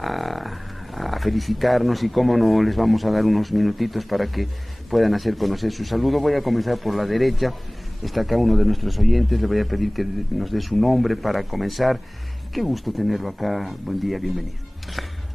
a felicitarnos y cómo no les vamos a dar unos minutitos para que puedan hacer conocer su saludo. Voy a comenzar por la derecha. Está acá uno de nuestros oyentes. Le voy a pedir que nos dé su nombre para comenzar. Qué gusto tenerlo acá. Buen día, bienvenido.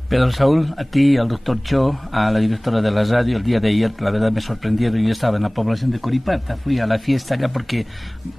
Pedro Saúl, a ti, al doctor Cho, a la directora de la radio, el día de ayer, la verdad me sorprendieron, yo estaba en la población de Coripata, fui a la fiesta allá porque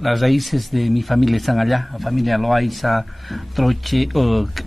las raíces de mi familia están allá, la familia Loaiza, Troche,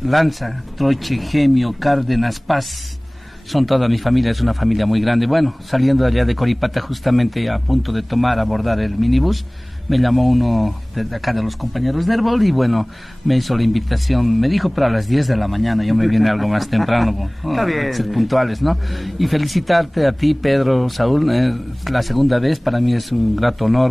Lanza, Troche, Gemio, Cárdenas, Paz, son toda mi familia, es una familia muy grande. Bueno, saliendo allá de Coripata, justamente a punto de tomar, abordar el minibús, me llamó uno de acá de los compañeros de Herbol y bueno, me hizo la invitación, me dijo, pero a las 10 de la mañana, yo me vine algo más temprano, Está bien. ser puntuales, ¿no? Y felicitarte a ti, Pedro, Saúl, eh, la segunda vez, para mí es un grato honor,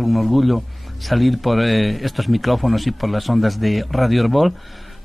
un orgullo salir por eh, estos micrófonos y por las ondas de Radio Herbol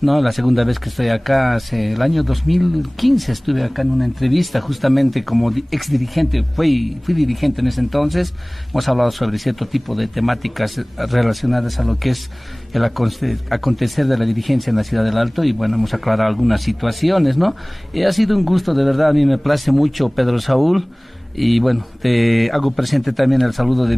No, la segunda vez que estoy acá, hace el año 2015 estuve acá en una entrevista justamente como ex dirigente, fui, fui dirigente en ese entonces, hemos hablado sobre cierto tipo de temáticas relacionadas a lo que es el acontecer de la dirigencia en la ciudad del Alto y bueno, hemos aclarado algunas situaciones, ¿no? Y ha sido un gusto, de verdad, a mí me place mucho Pedro Saúl, y bueno, te hago presente también el saludo de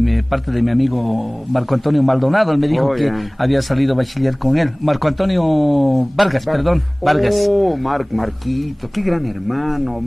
mi parte de mi amigo Marco Antonio Maldonado. Él me dijo oh, que había salido bachiller con él. Marco Antonio Vargas, perdón. Vargas. Oh, Mar Marquito, qué gran hermano.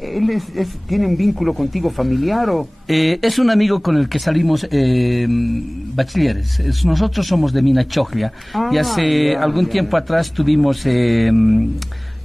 ¿Él es, tiene un vínculo contigo familiar o...? Eh, es un amigo con el que salimos eh, bachilleres. nosotros somos de Minachoglia. y ah, hace algún tiempo atrás tuvimos... Eh,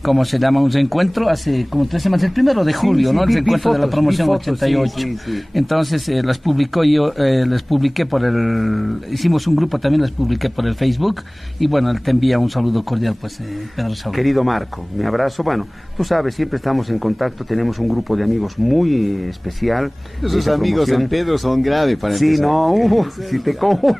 ¿cómo se llama? Un reencuentro hace como tres semanas, el primero de julio, ¿no? El reencuentro de la promoción 88. Entonces eh, las publicó yo, eh, les publiqué por el, hicimos un grupo también, les publiqué por el Facebook y bueno, te envía un saludo cordial, pues, eh, Pedro Saúl. Querido Marco, mi abrazo. Bueno, tú sabes, siempre estamos en contacto, tenemos un grupo de amigos muy especial. Esos amigos en Pedro son graves para Sí, no, uh, si te,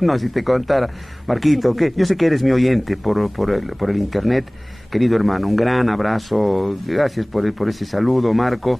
no, si te contara. Marquito, ¿qué? yo sé que eres mi oyente por, por, el, por el internet querido hermano, un gran abrazo, gracias por, por ese saludo, Marco.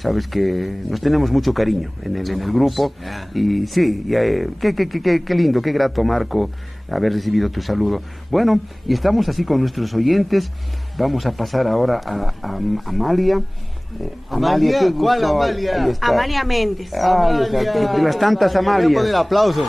Sabes que nos tenemos mucho cariño en el, en el grupo. Y sí, eh, qué, qué, qué, qué, lindo, qué grato, Marco, haber recibido tu saludo. Bueno, y estamos así con nuestros oyentes. Vamos a pasar ahora a, Amalia. Eh, Amalia, ¿cuál Amalia? Amalia Méndez. De las tantas Amalias. Poner aplausos.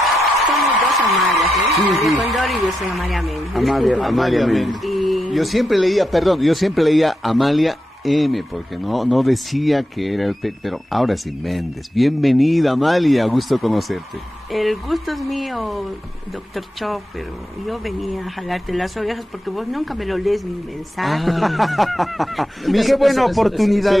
Somos dos Amalias, ¿eh? Sí, sí. y yo soy Amalia Méndez. Amalia, Amalia Méndez. Yo siempre leía, perdón, yo siempre leía Amalia M, porque no, no decía que era el pero ahora sí, Méndez. Bienvenida, Amalia, gusto conocerte. El gusto es mío, doctor Cho, pero yo venía a jalarte las orejas porque vos nunca me lo lees mis mensajes. Ah. Qué buena oportunidad,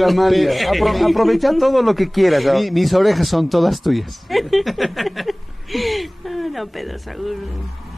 Amalia. aprovecha todo lo que quieras. mis orejas son todas tuyas. no, Pedro Saúl,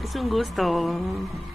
es un gusto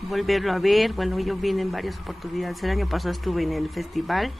volverlo a ver. Bueno, yo vine en varias oportunidades. El año pasado estuve en el festival.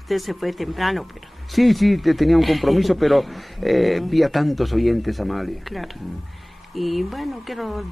Usted se fue temprano, pero... Sí, sí, tenía un compromiso, pero eh, vi a tantos oyentes, Amalia. Claro. Mm. Y bueno, quiero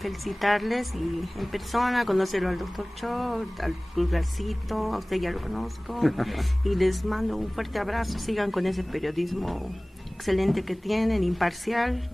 felicitarles y en persona, conocerlo al doctor Cho, al pulgarcito, a usted ya lo conozco, y les mando un fuerte abrazo, sigan con ese periodismo excelente que tienen, imparcial,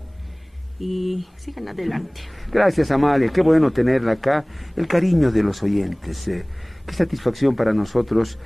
y sigan adelante. Gracias Amalia, qué bueno tenerla acá, el cariño de los oyentes, eh, qué satisfacción para nosotros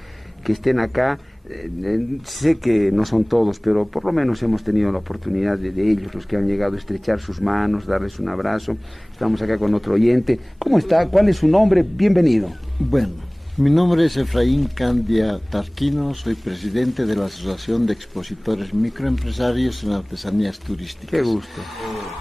que estén acá. Eh, sé que no son todos, pero por lo menos hemos tenido la oportunidad de, de, ellos, los que han llegado a estrechar sus manos, darles un abrazo. Estamos acá con otro oyente. ¿Cómo está? ¿Cuál es su nombre? Bienvenido. Bueno, mi nombre es Efraín Candia Tarquino, soy presidente de la Asociación de Expositores Microempresarios en Artesanías Turísticas. Qué gusto.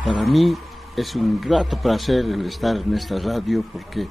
Para mí es un grato placer el estar en esta radio porque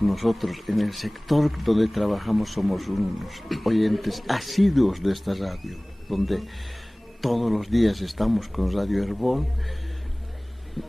nosotros en el sector donde trabajamos somos unos oyentes asiduos de esta radio, donde todos los días estamos con Radio Herbol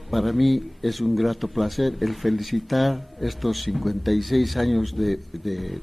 para mí es un grato placer el felicitar estos 56 años de,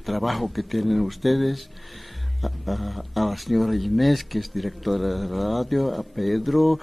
trabajo que tienen ustedes, a, la señora Inés, que es directora de radio, a Pedro,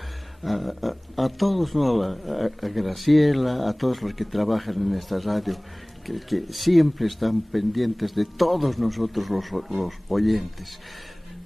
a, todos, a, Graciela, a todos los que trabajan en esta radio, que, siempre están pendientes de todos nosotros los oyentes.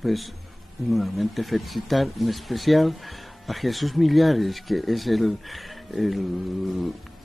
Pues nuevamente felicitar en especial a Jesús Millares, que es el,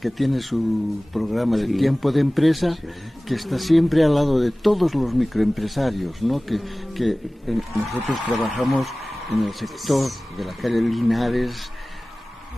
que tiene su programa de tiempo de empresa, que está siempre al lado de todos los microempresarios, ¿no? que, que nosotros trabajamos en el sector de la calle Linares,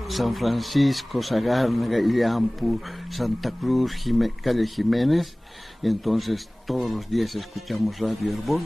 San Francisco, Sagarna, Illampu, Santa Cruz, calle Jiménez, y entonces todos los días escuchamos Radio Herbol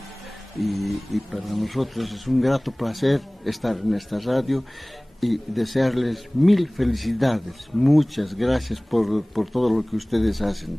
y, para nosotros es un grato placer estar en esta radio y desearles mil felicidades. Muchas gracias por, todo lo que ustedes hacen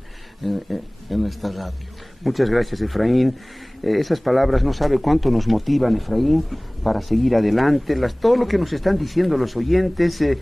en, esta radio. Muchas gracias, Efraín. Eh, esas palabras no sabe cuánto nos motivan, Efraín, para seguir adelante. Las, todo lo que nos están diciendo los oyentes. Eh,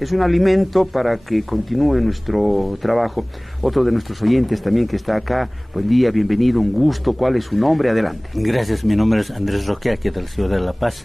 es un alimento para que continúe nuestro trabajo. Otro de nuestros oyentes también que está acá, buen día, bienvenido, un gusto, ¿cuál es su nombre? Adelante. Gracias, mi nombre es Andrés Roque, aquí de la ciudad de La Paz.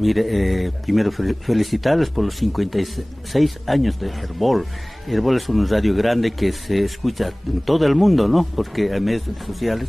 Mire, eh, primero felicitarles por los 56 años de Herbol Herbol es una radio grande que se escucha en todo el mundo, ¿no? Porque hay medios sociales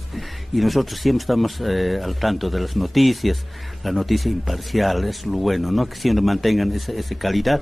y nosotros siempre estamos eh, al tanto de las noticias, la noticia imparcial, es lo bueno, ¿no? Que siempre mantengan esa, calidad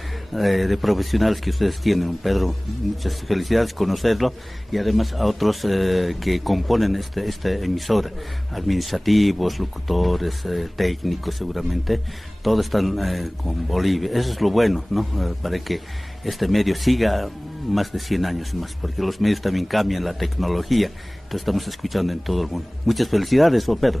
eh, de profesionales que ustedes tienen, Pedro. Muchas felicidades conocerlo y además a otros eh, que componen este, esta emisora, administrativos, locutores, técnicos seguramente, todos están con Bolivia. Eso es lo bueno, ¿no? Para que este medio siga más de 100 años más, porque los medios también cambian la tecnología, entonces estamos escuchando en todo el mundo. Muchas felicidades, oh Pedro.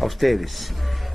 A ustedes.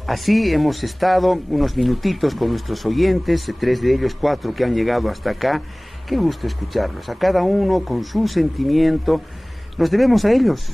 Así hemos estado unos minutitos con nuestros oyentes, tres de ellos, cuatro que han llegado hasta acá. Qué gusto escucharlos, a cada uno con su sentimiento. Nos debemos a ellos.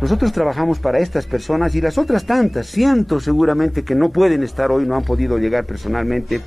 Nosotros trabajamos para estas personas y las otras tantas, cientos seguramente que no pueden estar hoy, no han podido llegar personalmente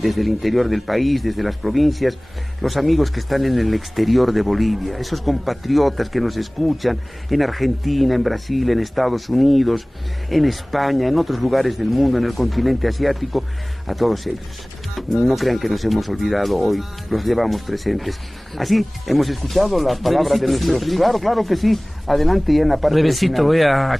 desde el interior del país, desde las provincias, los amigos que están en el exterior de Bolivia, esos compatriotas que nos escuchan en Argentina, en Brasil, en Estados Unidos, en España, en otros lugares del mundo, en el continente asiático, a todos ellos. No crean que nos hemos olvidado hoy, los llevamos presentes. Así, hemos escuchado la palabra de nuestros... señor Claro, claro que sí. Adelante ya en la parte voy a...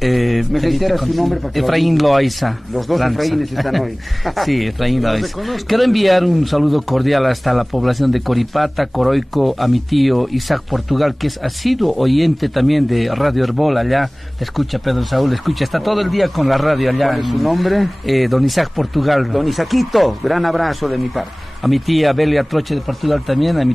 Eh, ¿Me reiteras tu nombre para que Efraín? Loaiza. Los dos Lanza. Efraínes están hoy. sí, Efraín Loaiza. Quiero enviar un saludo cordial hasta la población de Coripata, Coroico, a mi tío Isaac Portugal, que es asiduo oyente también de Radio Herbol allá. Te escucha Pedro Saúl, escucha, está todo el día con la radio allá. ¿Cuál es su nombre? Eh, don Isaac Portugal. Don Isaquito, gran abrazo de mi parte. A mi tía Belia Troche de Portugal también, a mi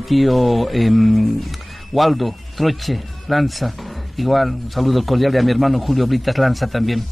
tío em, Waldo Troche Lanza, igual, un saludo cordial y a mi hermano Julio Britas Lanza también.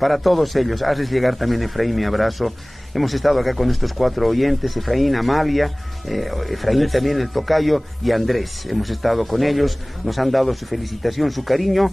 Para todos ellos, haces llegar también Efraín mi abrazo. Hemos estado acá con estos cuatro oyentes, Efraín, Amalia, eh, Efraín también el tocayo y Andrés. Hemos estado con ellos, nos han dado su felicitación, su cariño.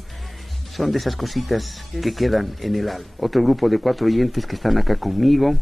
Son de esas cositas que quedan en el alma. Otro grupo de cuatro oyentes que están acá conmigo.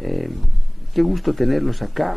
Eh, qué gusto tenerlos acá.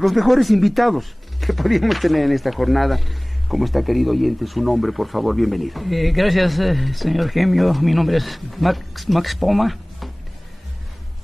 Los mejores invitados que podríamos tener en esta jornada. ¿Cómo está, querido oyente? Su nombre, por favor, bienvenido. Eh, gracias, eh, señor Gemio. Mi nombre es Max, Max Poma.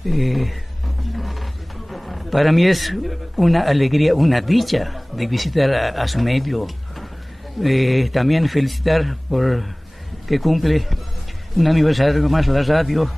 Eh, para mí es una alegría, una dicha de visitar a, su medio. También felicitar por que cumple un aniversario más la radio.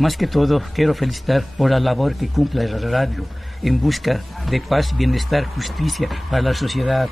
Más que todo, quiero felicitar por la labor que cumple la radio en busca de paz, bienestar, justicia para la sociedad.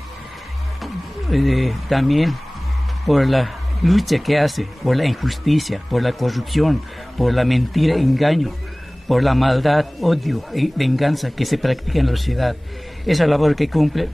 Eh, también por la lucha que hace, por la injusticia, por la corrupción, por la mentira, engaño, por la maldad, odio y venganza que se practica en la sociedad. Esa labor que cumple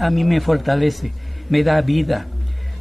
a mí me fortalece, me da vida,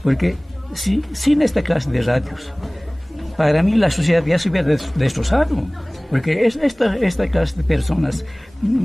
porque si, sin esta clase de radios, para mí la sociedad ya se hubiera des- destrozado, porque es esta, clase de personas,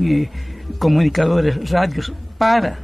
eh, comunicadores, radios, para,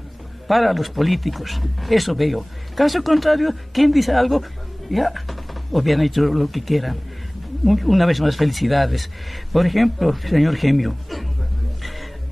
para los políticos, eso veo. Caso contrario, quien dice algo, ya hubieran hecho lo que quieran. Una vez más, felicidades. Por ejemplo, señor Gemio,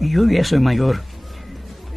yo ya soy mayor.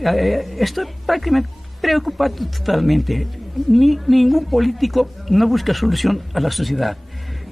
Eh, estoy prácticamente preocupado totalmente. Ni, ningún político no busca solución a la sociedad.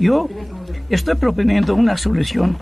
Yo estoy proponiendo una solución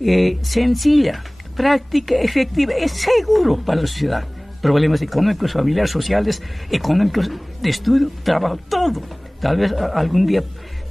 eh, sencilla, práctica, efectiva, es seguro para la sociedad. Problemas económicos, familiares, sociales, económicos, de estudio, trabajo, todo. Tal vez algún día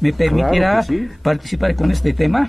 me permitirá Claro sí. participar con este tema.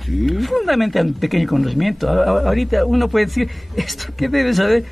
Fundamental, un pequeño conocimiento. Ahorita uno puede decir, esto que debe saber.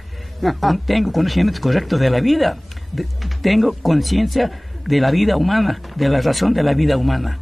Tengo conocimiento correcto de la vida. De- tengo conciencia de la vida humana, de la razón de la vida humana.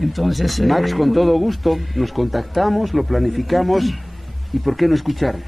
Entonces, eh, Max, con todo gusto, nos contactamos, lo planificamos y ¿por qué no escucharlo?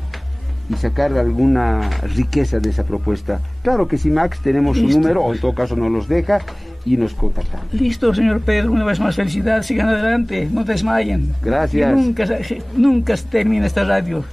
Y sacar alguna riqueza de esa propuesta. Claro que sí, Max, tenemos su número, o en todo caso nos los deja y nos contactamos. Listo, señor Pedro, una vez más felicidades, sigan adelante, no desmayen. Gracias. Y nunca, se- nunca se termina esta radio,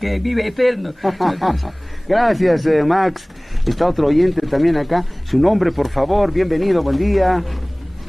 que vive eterno. Gracias, eh, Max. Está otro oyente también acá. Su nombre, por favor, bienvenido, buen día.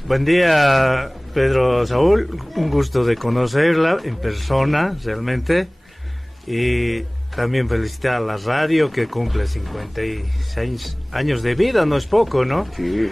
Buen día, Pedro Saúl. Un gusto de conocerla en persona, realmente. Y también felicitar a la radio que cumple 56 años de vida, no es poco, ¿no? Sí.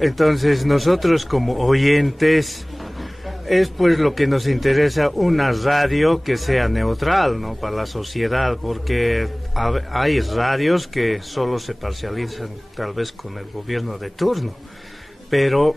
Entonces, nosotros como oyentes, es pues lo que nos interesa, una radio que sea neutral, ¿no? Para la sociedad, porque hay radios que solo se parcializan tal vez con el gobierno de turno, pero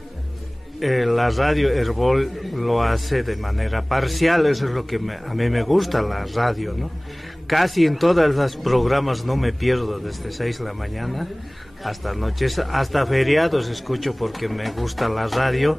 eh, la radio Herbol lo hace de manera parcial, eso es lo que me- a mí me gusta la radio, ¿no? Casi en todos los programas no me pierdo desde 6 de la mañana hasta noches, hasta feriados escucho porque me gusta la radio.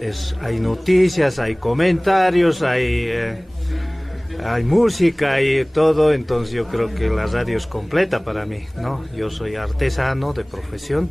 Es, hay noticias, hay comentarios, hay, eh, hay música, hay todo, entonces yo creo que la radio es completa para mí, ¿no? Yo soy artesano de profesión,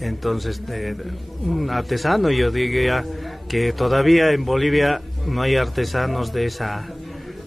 entonces de- un artesano yo diría que todavía en Bolivia no hay artesanos de esa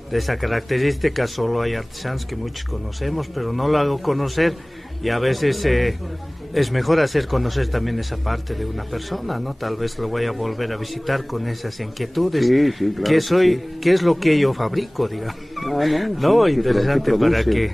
de esa característica, solo hay artesanos que muchos conocemos, pero no lo hago conocer y a veces eh, es mejor hacer conocer también esa parte de una persona, ¿no? Tal vez lo voy a volver a visitar con esas inquietudes. Sí, sí, claro ¿Qué soy? sí. ¿Qué es lo que yo fabrico, digamos? Ah, no, No, interesante que para que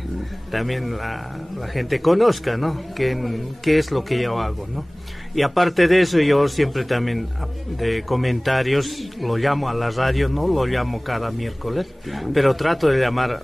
también la, la gente conozca, ¿no? ¿Qué, qué es lo que yo hago, ¿no? Y aparte de eso, yo siempre también a- de comentarios lo llamo a la radio, no lo llamo cada miércoles, pero trato de llamar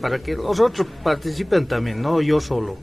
para que los otros participen también, no yo solo.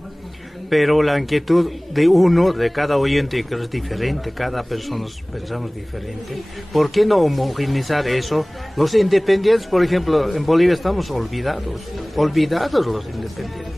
Pero la inquietud de uno, de cada oyente, que es diferente, cada persona pensamos diferente. ¿Por qué no homogeneizar eso? Los independientes, por ejemplo, en Bolivia estamos olvidados, olvidados los independientes.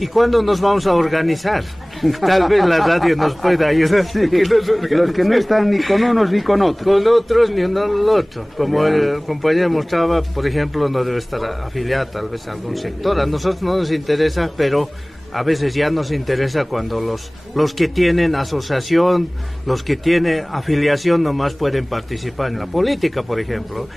¿Y cuándo nos vamos a organizar? Tal vez la radio nos pueda ayudar. que nos Los que no están ni con unos ni con otros. Con otros ni uno al otro. Como Ya. el compañero mostraba, por ejemplo, no debe estar afiliado tal vez a algún sector. A nosotros no nos interesa, pero a veces ya nos interesa cuando los, los que tienen asociación, los que tienen afiliación nomás pueden participar en la política, por ejemplo,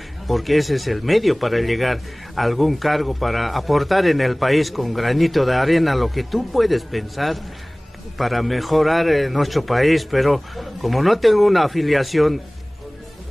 porque ese es el medio para llegar a algún cargo, para aportar en el país con granito de arena lo que tú puedes pensar para mejorar eh, nuestro país, pero como no tengo una afiliación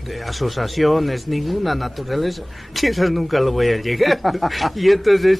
de asociaciones, ninguna naturaleza, quizás nunca lo voy a llegar. y entonces,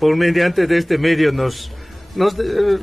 por mediante de este medio nos, nos eh,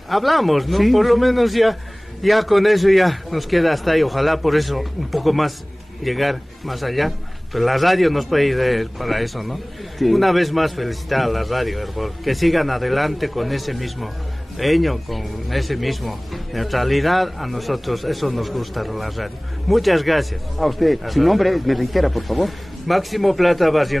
hablamos, ¿no? por lo menos ya, ya con eso ya nos queda hasta ahí. Ojalá por eso un poco más llegar más allá. Pero la radio nos puede ir para eso, ¿no? Una vez más felicitar a la radio, Herbol. Que sigan adelante con ese mismo empeño, con ese mismo neutralidad. A nosotros eso nos gusta la radio. Muchas gracias. A usted, su nombre me reitera, por favor. Máximo Plata Barrio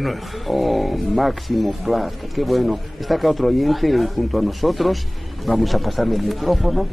Nuevo. Oh, Máximo Plata, qué bueno. Está acá otro oyente junto a nosotros. Vamos a pasarle el micrófono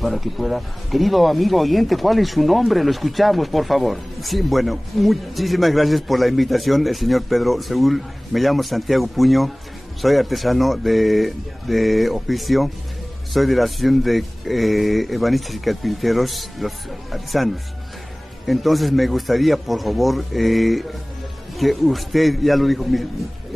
para que pueda. Querido amigo oyente, ¿cuál es su nombre? Lo escuchamos, por favor. Sí, bueno, muchísimas gracias por la invitación, el señor Pedro Seúl. Me llamo Santiago Puño, soy artesano de, de oficio, soy de la Asociación de eh, Ebanistas y Carpinteros, los artesanos. Entonces me gustaría, por favor, eh, que usted, ya lo dijo mi,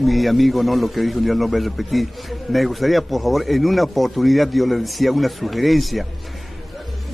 mi amigo, ¿no? Lo que dijo, ya no voy a repetir. Me gustaría, por favor, en una oportunidad, yo le decía una sugerencia.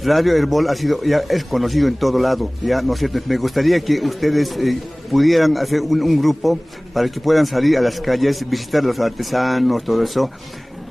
Radio Herbol ha sido, ya es conocido en todo lado, ya, ¿no es cierto? Me gustaría que ustedes eh, pudieran hacer un, un grupo para que puedan salir a las calles, visitar a los artesanos, todo eso.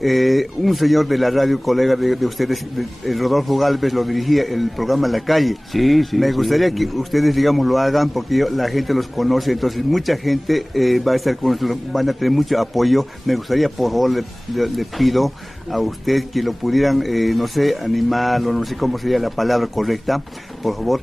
Eh, un señor de la radio, colega de, de ustedes, de- el Rodolfo Galvez, lo dirigía el programa La Calle. Sí, sí. Me gustaría sí. que ustedes, digamos, lo hagan porque yo- la gente los conoce, entonces mucha gente eh, va a estar con nosotros, van a tener mucho apoyo. Me gustaría, por favor, le, le- le pido a usted que lo pudieran, eh, no sé, animarlo, no sé cómo sería la palabra correcta, por favor.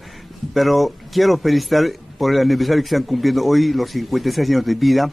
Pero quiero felicitar por el aniversario que están cumpliendo hoy, los 56 años de vida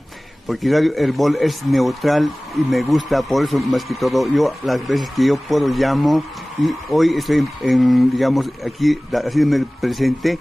porque Radio Herbol es neutral y me gusta, por eso más que todo, yo las veces que yo puedo llamo y hoy estoy en, digamos, aquí haciéndome el presente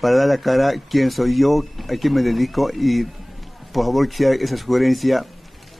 para dar la cara quién soy yo, a quién me dedico y por favor que sea esa sugerencia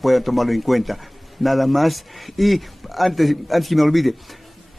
puedan tomarlo en cuenta. Nada más. Y antes, antes que me olvide,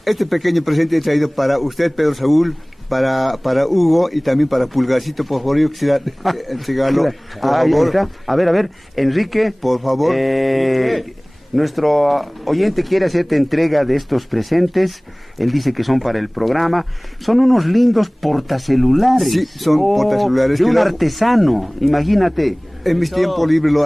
este pequeño presente he traído para usted, Pedro Saúl, para, para Hugo y también para Pulgarcito, por favor, yo quisiera eh, entregarlo. Por favor. A ver, a ver, Enrique. Por favor. Eh, nuestro oyente quiere hacerte entrega de estos presentes. Él dice que son para el programa. Son unos lindos portacelulares. Sí, son Oh, portacelulares De un artesano, imagínate. En mis tiempos libres lo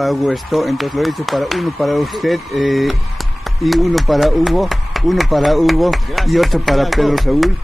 hago esto, entonces lo he hecho para uno para usted eh, y uno para Hugo, uno para Hugo y otro para Pedro Saúl.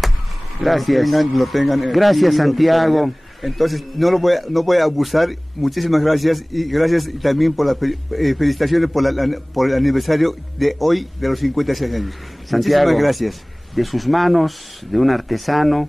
Gracias. Lo tengan, lo tengan, eh, Gracias, Santiago. Entonces, no lo voy a, no voy a abusar. Muchísimas gracias y gracias también por las eh, felicitaciones por, la, por el aniversario de hoy de los 56 años. Santiago, Muchísimas gracias. De sus manos, de un artesano,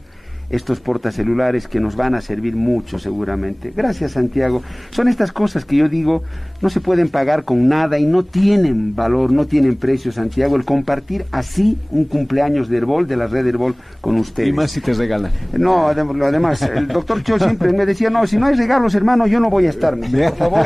estos portacelulares que nos van a servir mucho seguramente. Gracias Santiago. Son estas cosas que yo digo no se pueden pagar con nada y no tienen valor, no tienen precio Santiago. El compartir así un cumpleaños de Herbol, de la red Herbol con usted. Y más si te regalan. No, además, el doctor Cho siempre me decía, no, si no hay regalos hermano, yo no voy a estar, por favor.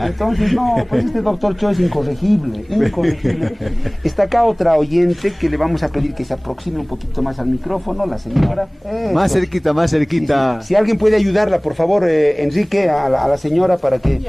Entonces, no, pues este doctor Cho es incorregible, incorregible. Está acá otra oyente que le vamos a pedir que se aproxime un poquito más al micrófono, la señora. Más cerquita, más cerquita. Si alguien puede ayudarla, por favor, eh, Enrique, a la, a la, señora para que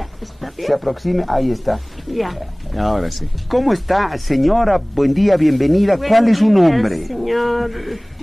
se aproxime. Ahí está. Ya. Ahora sí. ¿Cómo está, señora? Buen día, bienvenida. Buen ¿Cuál es su nombre? Señor,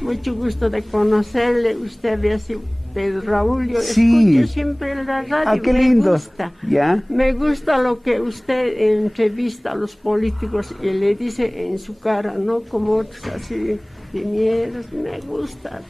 mucho gusto de conocerle. Usted es Pedro Raúl. Yo Sí. escucho siempre la radio. Ah, qué me lindo. gusta. ¿Ya? Me gusta lo que usted entrevista a los políticos y le dice en su cara, no como otros así de. Me gusta.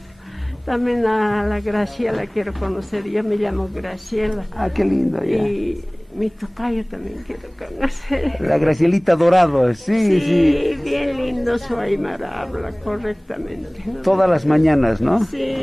También a la Graciela quiero conocer. Yo me llamo Graciela. Ah, qué lindo, ya. Y mi tocayo también quiero conocer. La Gracielita Dorado, sí, sí. Sí, bien lindo su Aymara habla correctamente. ¿no? Todas las mañanas, ¿no? Sí,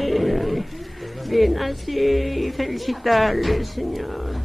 bien así, felicitarle, señor.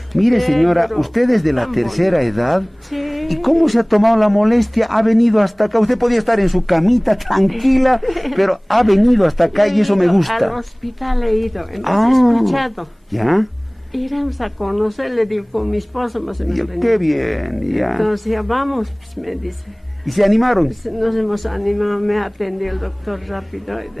Mire, señora, usted es de la tercera edad. Sí. ¿Y cómo se ha tomado la molestia? Ha venido hasta acá. Usted podía estar en su camita tranquila, pero ha venido hasta acá y eso me Al gusta. hospital he ido, Ah. escuchado. ¿Ya? Iremos a conocer, le digo con mi esposo más o menos. Qué bien, ya. Entonces, ya vamos, pues me dice. ¿Y se animaron? Pues, Nos hemos animado, me atendió el doctor rápido y de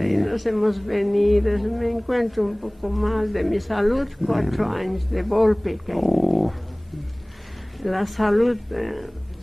ahí nos hemos venido. Me encuentro un poco mal de mi salud, cuatro años de golpe. que- Oh. La salud eh,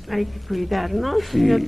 hay que cuidar, ¿no, Sí, señor sí.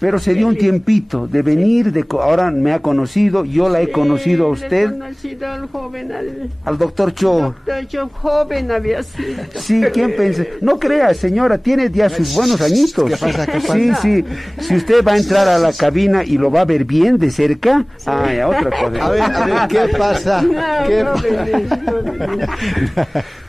Pero se dio un tiempito de venir, de co- ahora me ha conocido, yo la he conocido a usted, conocido al joven, al al doctor Cho. doctor, yo joven había sido. Sí, ¿quién piensa? No crea, señora, tiene ya sus buenos añitos. ¿Qué pasa? ¿Qué pasa? Sí, sí. Si usted va a entrar a la cabina y lo va a ver bien de cerca, ah, ya, otra cosa. A ver, a ver, ¿qué pasa? No, ¿Qué no pa- venís, no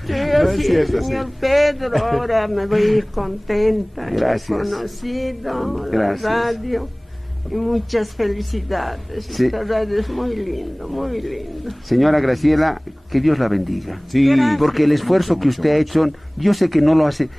Sí, No es señor Pedro, ahora me voy a ir contenta. Gracias. Conocido Gracias. la radio y muchas felicidades. Sí. Esta radio es muy lindo, muy lindo. Señora Graciela, que Dios la bendiga. Sí. Porque el esfuerzo que usted ha hecho, yo sé que no lo hace,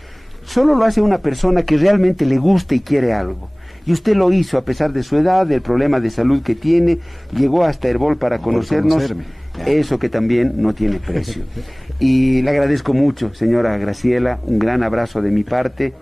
solo lo hace una persona que realmente le gusta y quiere algo. Y usted lo hizo a pesar de su edad, del problema de salud que tiene, llegó hasta Herbol para conocernos, conocerme. eso que también no tiene precio. Y le agradezco mucho, señora Graciela, un gran abrazo de mi parte.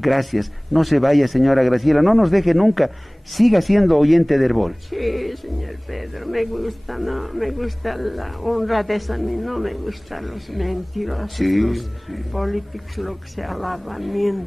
Gracias. No se vaya, señora Graciela, no nos deje nunca. Siga siendo oyente de Herbol. Sí, señor Pedro, me gusta, ¿no? Me gusta la honradez a mí, no me gustan los mentirosos, Sí, los sí. políticos, lo que se alaban.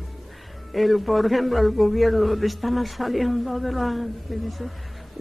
El, por ejemplo, el gobierno estamos saliendo de la... dice,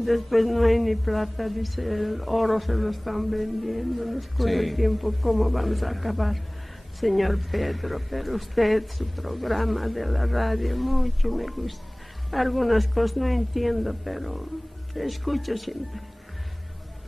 después no hay ni plata, dice, el oro se lo están vendiendo, no con Sí. el tiempo cómo vamos a acabar. Señor Pedro, pero usted, su programa de la radio, mucho me gusta. Algunas cosas no entiendo, pero escucho siempre.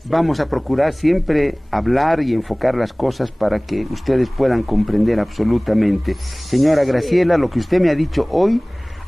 Vamos a procurar siempre hablar y enfocar las cosas para que ustedes puedan comprender absolutamente. Señora Graciela, lo que usted me ha dicho hoy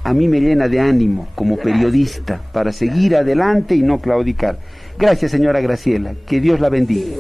a mí me llena de ánimo como periodista para seguir adelante y no claudicar. Gracias, señora Graciela. Que Dios la bendiga.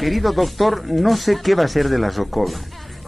Querido doctor, no sé qué va a ser de la Rocola,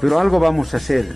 pero algo vamos a hacer.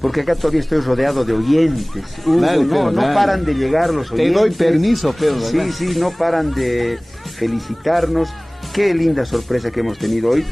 Porque acá todavía estoy rodeado de oyentes. Hugo, Dale, no, Pedro, no dale. paran de llegar los Te oyentes. doy permiso, Pedro, Sí, dale. sí, no paran de felicitarnos. Qué linda sorpresa que hemos tenido hoy.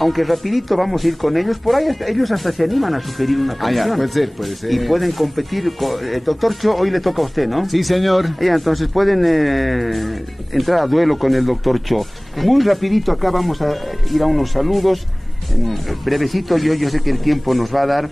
Aunque rapidito vamos a ir con ellos, por ahí hasta- ellos hasta se animan a sugerir una Ah, ya, canción. puede ser, puede ser. Y pueden competir. co- eh, doctor Cho, hoy le toca a usted, ¿no? Sí, señor. Ya, entonces pueden eh, entrar a duelo con el doctor Cho. Muy rapidito acá vamos a ir a unos saludos. En brevecito, yo, yo sé que el tiempo nos va a dar.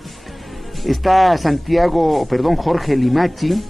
Está Santiago, perdón, Jorge Limachi.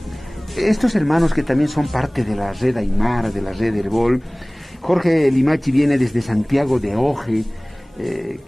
Estos hermanos que también son parte de la red Aymara, de la red Herbol. Jorge Limachi viene desde Santiago de Oje. Eh,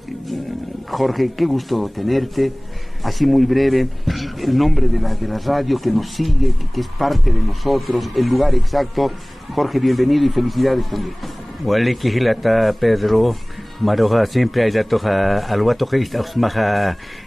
Jorge, qué gusto tenerte. Así muy breve, el nombre de la, de la radio que nos sigue, que, es parte de nosotros, el lugar exacto. Jorge, bienvenido y felicidades también. Pedro, Maroja siempre hay datos al guato que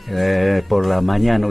eh, por la mañana,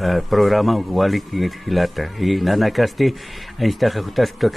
uh, programa wali hilata y nana casti ahí está jutas que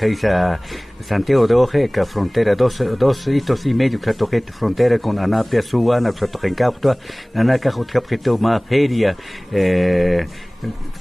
Santiago de Oje que frontera dos dos hitos y medio que toque frontera con Anapia Suana que toque en Captua nana que jutas más feria eh,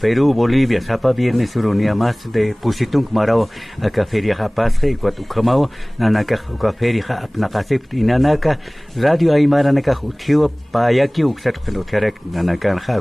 Perú, Bolivia, Zapa Viernes Urunia más de Pusitung Marao acá feria Japasje y cuatu kamao nanaka uka feria apnakasip y nanaka radio aymara naka utiwa payaki uksat kelo terek nanaka ha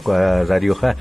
radio ha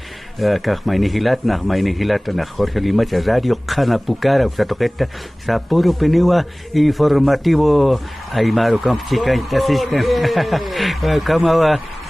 kah maini hilat nah maini hilat nah Jorge Lima radio kana pukara usatoketa sapuro peniwa informativo aymaro kampchika intasishka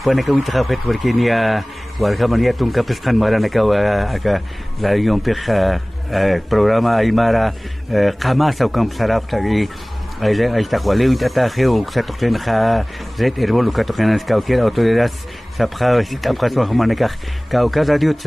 kamawa pone ka unta hafet porque ni a warga mania tung kapes kan mara na ka aka la pe programa aymara kamp sarap tagi ahí está cual le unta geo ha red erbol ka token ska cualquier autoridad საფხას იტაფხას მოხმანეკა კავკაზადიოთ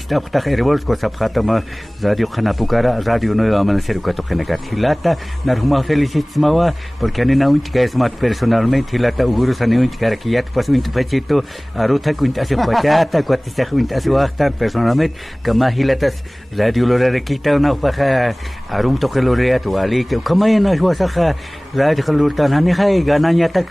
ისტაფხთა ერბოლსკო საფხათმა ზადიო ხანაპუკარა ზადიო ნო ამანსერუკა ტოხენეკა თილატა ნარჰუმაფელისიცმავა porque na uint que es más personalmente hilata uguru sa uint karakiat pas uint pachito aruta uint ase pachata cuatisa uint ase wachtan personalmente kama hilatas radio lorarekita una paja arum toque loreat wali que kama na huasaja radio kalurtan hani hay gananya tak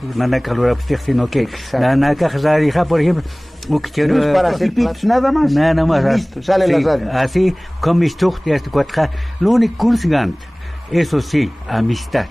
nana kalura psix sino que nana ka khazari ha por ejemplo quiero para hacer pitos, nada más. Nada más. Listo, sale sí. Así, con mis tuchtes, lo único kunsgant, eso sí, amistad.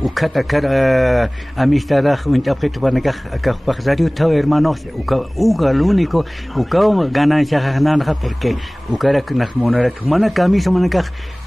ukata kar amistad un tapet para que acá pasario tao hermanos uka uga lo único uka ganancia ganan porque ukara nak monara mana camisa mana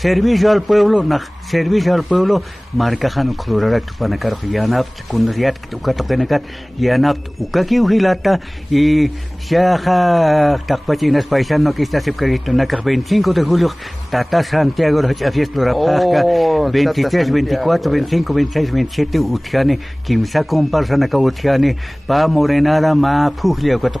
servicio al pueblo servicio al pueblo marcajan clorarak tupanakar yanap kundiat ukat penakat yanap ukaki uhilata y shaja takpachinas paisano que está sepcarito nakar 25 de julio tata Santiago fiesta lorapasca 23 24 25 26 27 utjane kimsa comparsa naka utjane pa morenada ma puglia ukat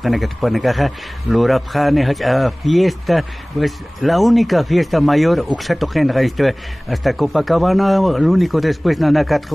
penakat tupanakaja lorapjane fiesta pues la única fiesta mayor uksato hasta Copacabana, lo único después Nanakat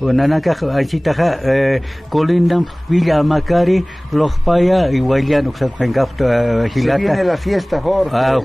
Nanakat Anchitaja, eh, Colindam, Villa Macari, Lojpaya y Guayán, Gilata. Se viene la fiesta, Jorge. Ah,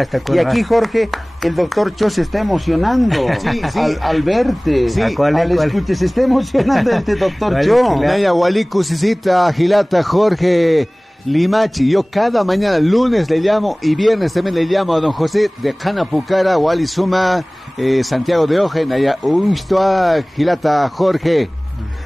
hasta y aquí, Jorge, el doctor Cho se está emocionando sí, sí. Al, al, verte, sí. al, cuál, al escuche, se está emocionando este doctor Cho. Naya Waliku, Sisita, Gilata, Jorge. Limachi. Yo cada mañana, lunes le llamo y viernes también le llamo a don José de Canapucara, Wally Suma, eh, Santiago de Ojen, allá Unstoa, Gilata Jorge.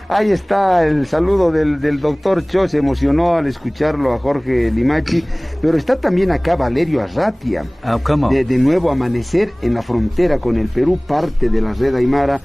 Ahí está el saludo del, del doctor Cho, se emocionó al escucharlo a Jorge Limachi, pero está también acá Valerio Arratia, ah. De, de nuevo amanecer en la frontera con el Perú, parte de la red Aymara.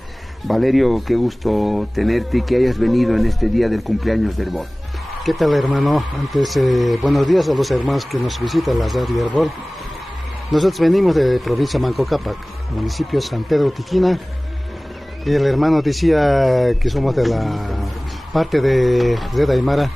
Valerio, qué gusto tenerte y que hayas venido en este día del cumpleaños del BOT. ¿Qué tal hermano? Antes, eh, buenos días a los hermanos que nos visitan la radio Herbol. Nosotros venimos de provincia Mancocapac, municipio San Pedro Tiquina. Y el hermano decía que somos de la parte de Red Aymara.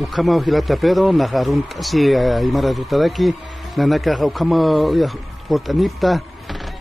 Ukama Ojilata Pedro, Najarun, así Aymara Rutadaki, Nanaka Ukama Portanipta,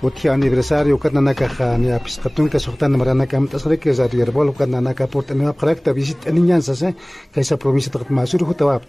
uti aniversario kananaka ni apiskatun ka soktan maranaka mtasre ke za yerbol kananaka portana prakta visit aniñan sase kaisa provincia tak masur hutawap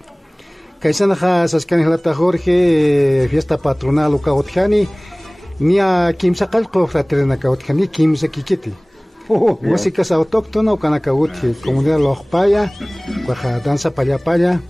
kaisa naja saskan hilata Jorge fiesta patronal uka utjani nia kimsa qalqo fraternaka utjani kimsa kikiti música autóctona ukanaka uti comunidad lojpaya cuaja danza paya paya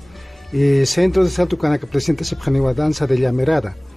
y centro de salto kanaka presenta se danza de llamerada eh,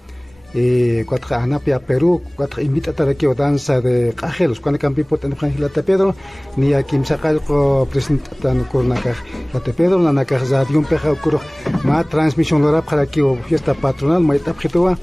cuatro anapia Perú, cuatro invita a aquí danza de cajelos, cuando campi por tener Gilata Pedro, ni a Kim Sacalco presentan con la Gilata Pedro, la Nakaza de un peja ocurre más transmisión lora para aquí o fiesta patronal, maita objetiva,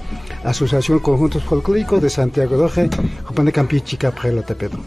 Asociación Conjuntos Folclóricos de Santiago Doje, Jopane Campi Chica Gilata Pedro.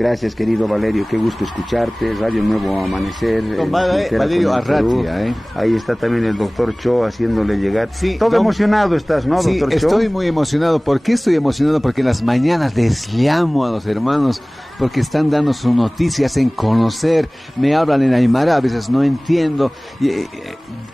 Gracias, querido Valerio. Qué gusto escucharte. Radio Nuevo Amanecer. Don Valerio Arratia. ¿eh? Ahí está también el doctor Cho haciéndole llegar. Sí, Todo don... emocionado estás, ¿no, sí, doctor Cho? Estoy muy emocionado. ¿Por qué estoy emocionado? Porque en las mañanas les llamo a los hermanos porque están dando sus noticias en conocer, me hablan en Aymara, a veces no entiendo, y, eh,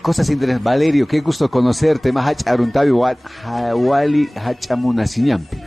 cosas interesantes. Valerio, qué gusto conocerte, Mahach Aruntabi Wali Hachamunasiñampi.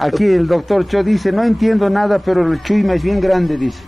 Aquí el doctor Cho dice, no entiendo nada, pero el chuima es bien grande, dice.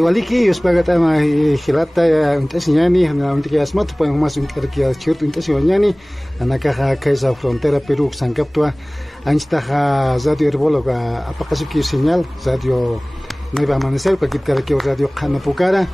Waliki, os pagatama hilata, entonces ñani, anamtiki asmat, pues más un kerkia churto, entonces ñani, anakaja kaisa frontera Perú, Sancaptua, anchtaja radio herbóloga, apakasuki señal, radio Nueva Amanecer, para quitar aquí radio Canapucara,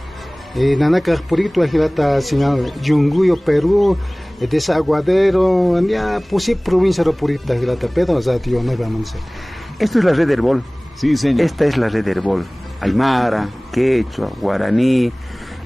nanaka purito hilata señal Yunguyo, Perú, desaguadero, ya pusi provincia de Purita, hilata Pedro, radio Nueva Amanecer. Esto es la red Herbol. Sí, señor. Esta es la red Herbol. Aymara, Quechua, Guaraní.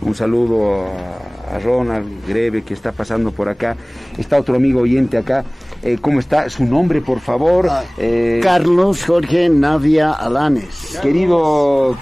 Un saludo a, Ronald Greve que está pasando por acá. Está otro amigo oyente acá. Eh, ¿Cómo está? Su nombre, por favor. Eh, Carlos Jorge Navia Alanes. Querido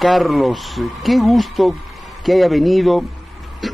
Carlos, qué gusto que haya venido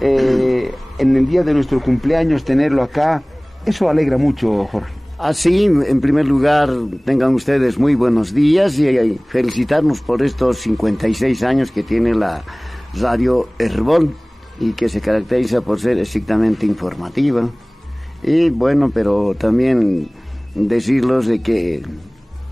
eh, en el día de nuestro cumpleaños tenerlo acá. Eso alegra mucho, Jorge. Así, en primer lugar, tengan ustedes muy buenos días y felicitarnos por estos 56 años que tiene la radio Herbol y que se caracteriza por ser estrictamente informativa. Y bueno, pero también decirlos de que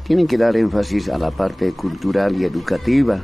tienen que dar énfasis a la parte cultural y educativa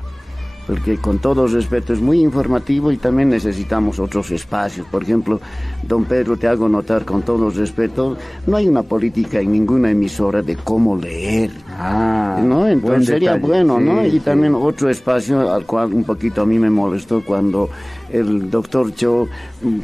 porque con todo respeto es muy informativo y también necesitamos otros espacios. Por ejemplo, don Pedro, te hago notar con todo respeto, no hay una política en ninguna emisora de cómo leer. Ah, ¿no? Entonces sería bueno, ¿no? Y sí. también otro espacio al cual un poquito a mí me molestó cuando el doctor Cho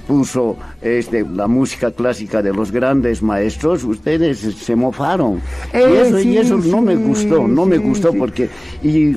puso este, la música clásica de los grandes maestros, ustedes se mofaron. Eh, y eso, sí, y eso no me gustó, no me gustó porque y eh,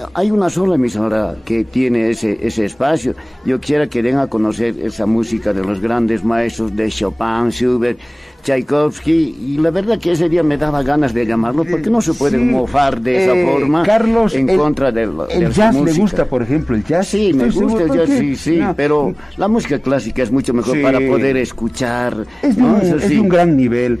hay una sola emisora que tiene ese, ese espacio. Yo quiero que den a conocer esa música de los grandes maestros de Chopin, Schubert, Tchaikovsky, y la verdad que ese día me daba ganas de llamarlo porque no se puede Sí. mofar de esa Eh, forma Carlos, en el- contra de, la- de ¿El su jazz le gusta, por ejemplo, el jazz? Sí, me gusta el jazz, sí, sí, No. pero la música clásica es mucho mejor Sí. para poder escuchar. Es, de ¿no? un, Eso es sí. de un gran nivel.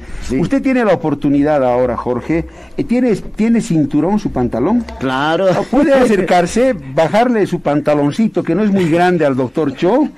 Usted tiene la oportunidad ahora, Jorge. Eh, ¿Tiene, ¿Tiene cinturón su pantalón? Claro. O puede acercarse, bajarle su pantaloncito, que no es muy grande, al doctor Cho,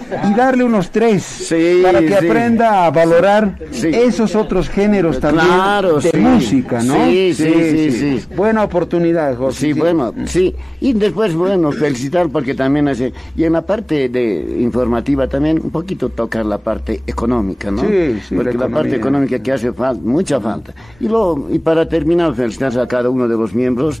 y darle unos tres para que aprenda a valorar esos otros géneros también Claro, de sí. música, ¿no? Sí, sí, sí, sí. Buena oportunidad, Jorge. Sí, bueno, sí. Y después, bueno, felicitar porque también hace... Y en la parte de informativa también un poquito tocar la parte económica, ¿no? Sí, sí, Porque la la, parte económica que hace falta, mucha falta. Y, lo, y para terminar, felicitar a cada uno de los miembros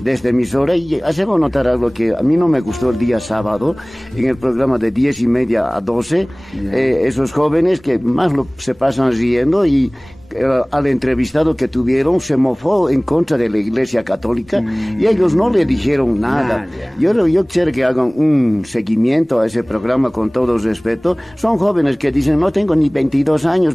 de esta emisora y hacerlo notar algo que a mí no me gustó el día sábado, en el programa de 10 y media a 12, eh, esos jóvenes que más lo, se pasan riendo y eh, al entrevistado que tuvieron se mofó en contra de la Iglesia Católica y ellos no le dijeron nada. Yo, yo quiero que hagan un seguimiento a ese programa con todo respeto. Son jóvenes que dicen, no tengo ni 22 años,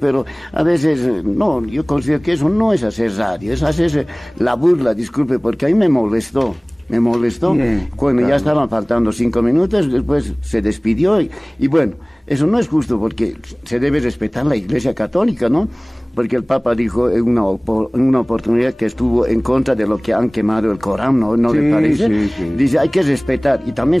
pero a veces, eh, no, yo considero que eso no es hacer radio, es hacerse la burla, disculpe, porque a mí me molestó. Me molestó Bien, cuando ya Carlos. estaban faltando cinco minutos, después se despidió y, y bueno, eso no es justo porque se debe respetar la Iglesia Católica, ¿no? Porque el Papa dijo en una, una oportunidad que estuvo en contra de lo que han quemado el Corán, ¿no? ¿No Sí, le parece? sí, sí. Dice, hay que respetar y también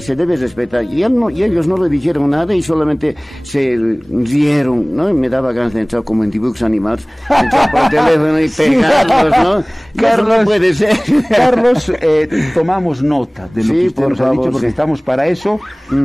se debe respetar. Y, él no, y ellos no le dijeron nada y solamente se rieron, ¿no? Y me daba ganas de entrar como en dibujos animados, entrar por teléfono y pegarlos, ¿no? Carlos, no puede ser. Carlos, eh, tomamos nota de lo que usted por nos ha dicho, porque. Mm. estamos para eso.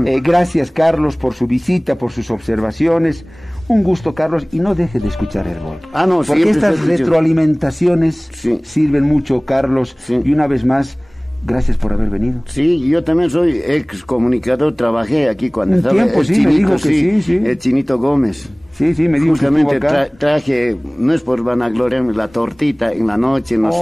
Eh, gracias, Carlos, por su visita, por sus observaciones. Un gusto, Carlos, y no deje de escuchar el gol. Ah, no, Porque estas retroalimentaciones sirven mucho, Carlos. Y una vez más, gracias por haber venido. Sí, yo también soy ex comunicador, trabajé aquí cuando Un estaba tiempo, el sí, me Chinito, dijo que sí, sí. el Chinito Gómez. Sí, sí, me dijo que Justamente acá. tra- traje, no es por vanagloriarme, la tortita en la noche, nos Oh.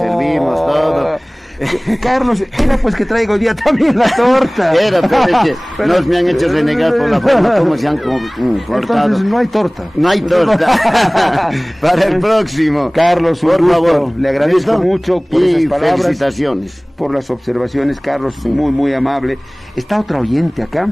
servimos todo. Carlos, era pues que traigo hoy día también la torta. Era, pero es que Pero- nos me han hecho renegar por la forma como se han co- cortado. Entonces no hay torta. No hay torta. Para el próximo. Carlos, un por gusto. favor. Le agradezco ¿Listo? mucho por y esas palabras. felicitaciones. Por las observaciones, Carlos, muy, muy amable. Está otra oyente acá.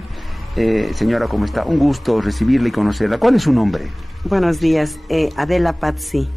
Eh, señora, ¿cómo está? Un gusto recibirla y conocerla. ¿Cuál es su nombre? Buenos días, eh, Adela Pazzi.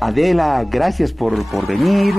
Adela, gracias por, por venir.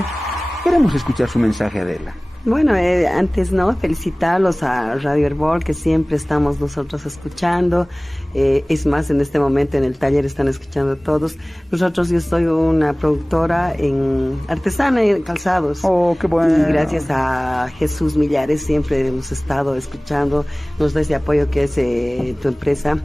Queremos escuchar su mensaje, Adela. Bueno, eh, antes no, felicitarlos a Radio Herbol, que siempre estamos nosotros escuchando. Eh, es más, en este momento en el taller están escuchando todos. Nosotros, yo soy una productora en artesana en calzados. Oh, qué bueno. Y gracias a Jesús Millares siempre hemos estado escuchando, nos da ese apoyo que es eh, tu empresa.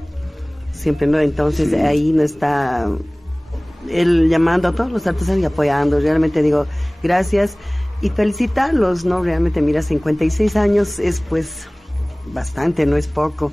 Siempre, ¿no? Entonces ahí no está él llamando a todos los artesanos y apoyando. Realmente digo, gracias y felicitarlos, ¿no? Realmente, mira, 56 años es pues bastante, no es poco.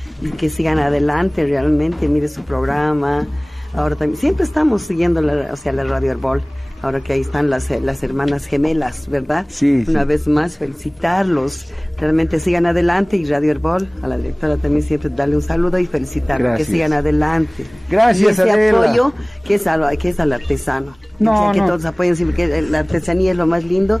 Y que sigan adelante realmente, mire su programa. Ahora también, siempre estamos siguiendo la, o sea, la Radio Herbol. Ahora que ahí están las, las hermanas gemelas, ¿verdad? Sí. Una vez más, felicitarlos. Realmente sigan adelante y Radio Herbol, a la directora también siempre darle un saludo y felicitarlos. Gracias. Que sigan adelante. Gracias, y ese Adela. apoyo que es, al, que es al artesano. No, O sea, que no. todos apoyen siempre, que la artesanía es lo más lindo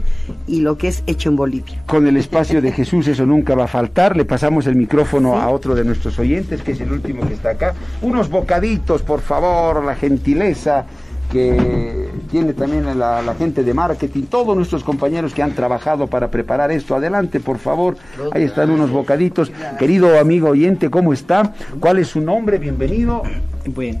y lo que es hecho en Bolivia. Con el espacio de Jesús eso nunca va a faltar. Le pasamos el micrófono a otro de nuestros oyentes, que es el último que está acá. Unos bocaditos, por favor, la gentileza que tiene también la, la gente de marketing, todos nuestros compañeros que han trabajado para preparar esto. Adelante, por favor. Ahí están unos bocaditos. Querido amigo oyente, ¿cómo está? ¿Cuál es su nombre? Bienvenido. Bueno,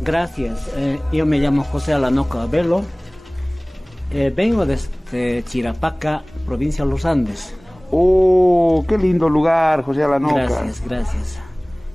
gracias. Eh, yo me llamo José Alanoca Abelo. Eh, vengo desde Chirapaca, provincia de los Andes. Oh, qué lindo lugar, José Alanoca. Gracias, gracias.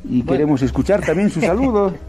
Y queremos escuchar también su saludo.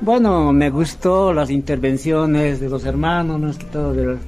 Bueno, me gustó las intervenciones de los hermanos, más que todo del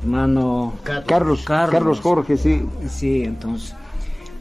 hermano Carlos, Carlos Jorge, sí. Sí, entonces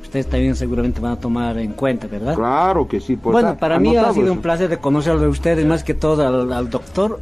ustedes también seguramente van a tomar en cuenta, ¿verdad? Claro que sí. pues, bueno, a- para mí ha sido eso. un placer de conocerlo de ustedes, más que todo al, al doctor.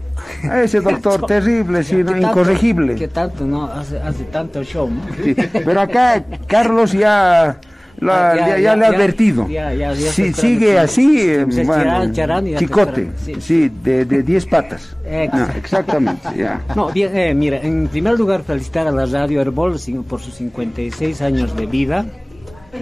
Ese doctor terrible, sí, no, tanto- incorregible. Que tanto, ¿no? Hace, hace tanto show, ¿no? Sí, Pero acá Carlos ya, la- Ah, Ya, ya, ya, le ha advertido. ya, Si sigue así, Sí, eh, pues, bueno, charán, charán chicote, esperando, sí, de, de 10 patas. Exacto. No, exactamente, ya. No, bien, eh, mira, en primer lugar felicitar a la Radio Herbol por sus 56 años de vida,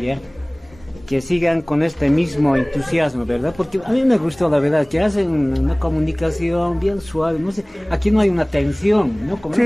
¿ya? Que sigan con este mismo entusiasmo, ¿verdad? Porque a mí me gustó, la verdad, que hacen una comunicación bien suave, no sé, aquí no hay una tensión, ¿no? Como Sí,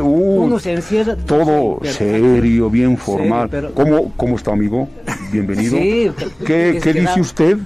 uh, uno se encierra... Todo Sí, serio, bien formal. pero- ¿Cómo, ¿Cómo está, amigo? Bienvenido. Sí, ¿Qué, qué dice da- usted?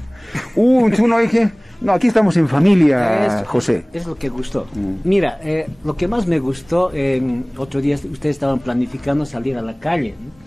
Uh, uno dije, no, aquí estamos en familia, Es- José. Es lo que gustó. Mm. Mira, eh, lo que más me gustó, eh, otro día ustedes estaban planificando salir a la calle. ¿no?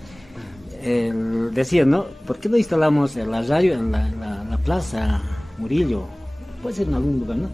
El- decían, ¿no? ¿Por qué no instalamos eh, la radio en la, la- la plaza Murillo? Puede ser en algún lugar, ¿no?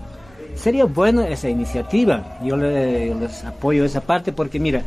Sería buena esa iniciativa. Yo le- les apoyo esa parte porque, mira,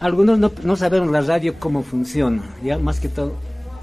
algunos no, no sabemos la radio cómo funciona. Ya más que todo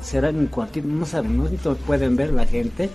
será en un cuartito, no saben, no pueden ver la gente.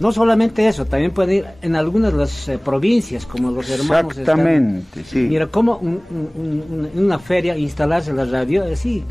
No solamente eso, también pueden ir en algunas de las eh, provincias, como los hermanos. están- Exactamente, sí. Mira, como un- un- una feria instalarse la radio, así,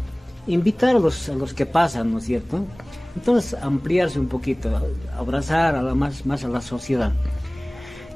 invitar a los, a los que pasan, ¿no es cierto? Entonces, ampliarse un poquito, abrazar a la más, más a la sociedad.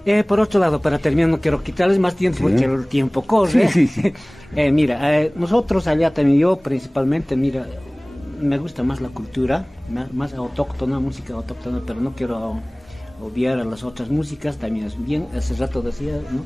Eh, por otro lado, para terminar, no quiero quitarles más tiempo porque el tiempo corre. Sí, sí, sí. Eh, mira, eh, nosotros allá también, yo principalmente, mira, me gusta más la cultura, ma- más autóctona, música autóctona, pero no quiero obviar a las otras músicas, también es bien, hace rato decía, ¿no?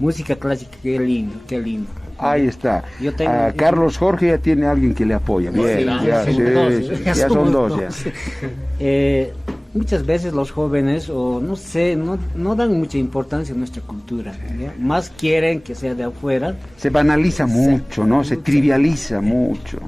Música clásica, qué lindo, qué lindo. Ahí está. Yo tengo- A Carlos Jorge ya tiene alguien que le apoya. Bien, Sí, ya, ya sí, somos dos, sí, ya ya son dos. ya. Eh, muchas veces los jóvenes, o no sé, no, no dan mucha importancia a nuestra cultura. ¿ya? Más quieren que sea de afuera. Se banaliza mucho, ¿no? Se trivializa mucho.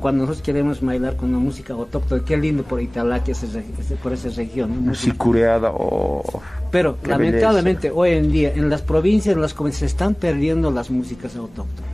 Cuando nosotros queremos bailar con una música autóctona, qué lindo por Italá, que es ese- por esa región. ¿no? Una sicureada, oh, Pero lamentablemente hoy en día en las provincias, en las comunidades se están perdiendo las músicas autóctonas.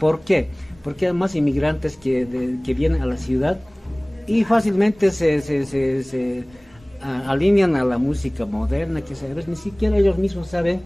¿Por qué? Porque hay más inmigrantes que, de- que vienen a la ciudad y fácilmente se, se, se- se, alinean a la música moderna, que a veces ni siquiera ellos mismos saben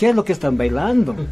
qué es lo que están bailando.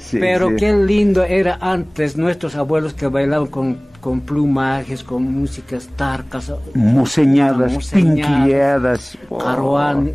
Sí, Pero sí. qué lindo era antes nuestros abuelos que bailaban con, con plumajes, con músicas tarcas. Museñadas, pinquilladas. oh. Caruán,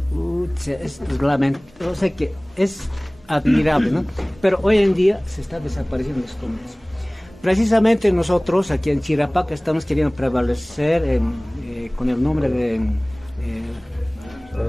es lamento, o sea que es admirable, ¿no? Pero hoy en día se está desapareciendo los comercios. Precisamente nosotros aquí en Chirapaca estamos queriendo prevalecer eh, con el nombre de eh,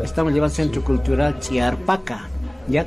estamos llevando Centro Cultural Chiarpaca, ¿ya?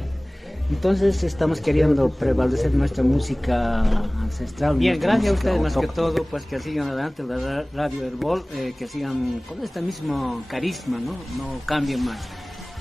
Entonces estamos queriendo prevalecer nuestra música ancestral. Bien, gracias a ustedes más que todo, pues que sigan adelante la Radio Herbol, eh, que sigan con este mismo carisma, ¿no? No cambien más.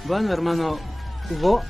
Bueno, hermano Hugo,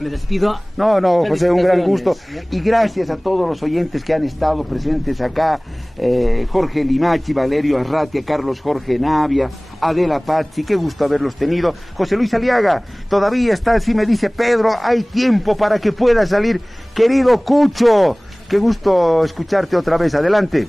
me despido. No, no, José, un gran gusto. Y gracias a todos los oyentes que han estado presentes acá. Eh, Jorge Limachi, Valerio Arratia, Carlos Jorge Navia, Adela Pazzi, qué gusto haberlos tenido. José Luis Aliaga, todavía está así, me dice Pedro, hay tiempo para que pueda salir. Querido Cucho, qué gusto escucharte otra vez. Adelante.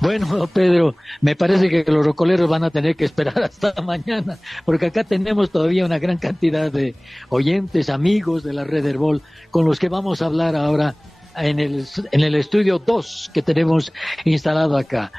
Bueno, Pedro, me parece que los rocoleros van a tener que esperar hasta mañana, porque acá tenemos todavía una gran cantidad de oyentes, amigos de la red Herbol, con los que vamos a hablar ahora en el, en el estudio 2 que tenemos instalado acá.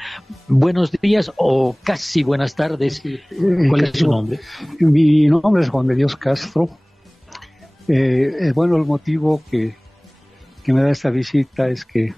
Buenos días o casi buenas tardes. ¿Cuál es su nombre? Mi nombre es Juan de Dios Castro. Eh, eh, bueno, el motivo que, que me da esta visita es que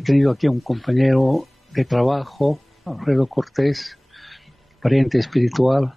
He tenido aquí a un compañero de trabajo, Alfredo Cortés, pariente espiritual.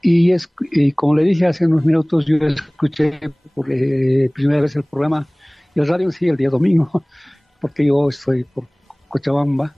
Y, es, como le dije hace unos minutos, yo escuché por eh, primera vez el programa y el radio sí el día domingo, porque yo estoy por Cochabamba.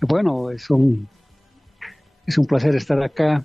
Y bueno, es un, es un placer estar acá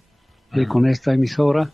eh, con esta emisora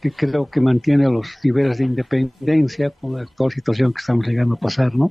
que creo que mantiene los niveles de independencia con la actual situación que estamos llegando a pasar, ¿no?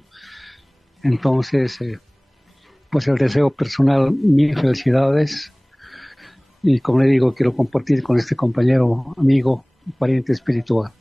Entonces, eh, pues el deseo personal, mil felicidades. Y como le digo, quiero compartir con este compañero, amigo, pariente espiritual.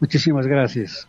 Muchísimas gracias.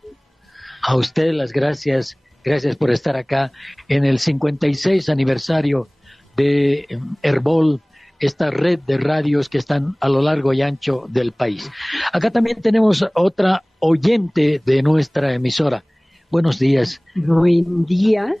A usted las gracias. Gracias por estar acá en el 56 aniversario de Herbol, esta red de radios que están a lo largo y ancho del país. Acá también tenemos otra oyente de nuestra emisora. Buenos días. Buen día.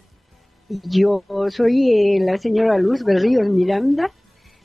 Yo soy eh, la señora Luz Berríos Miranda.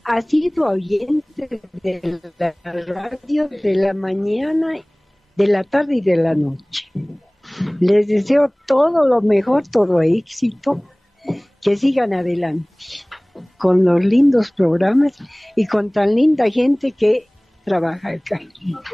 Ha sido oyente de la radio de la mañana, de la tarde y de la noche. Les deseo todo lo mejor, todo éxito, que sigan adelante con los lindos programas y con tan linda gente que trabaja acá.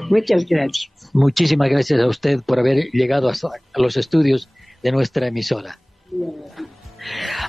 Muchas gracias. Muchísimas gracias a usted por haber llegado a los estudios de nuestra emisora.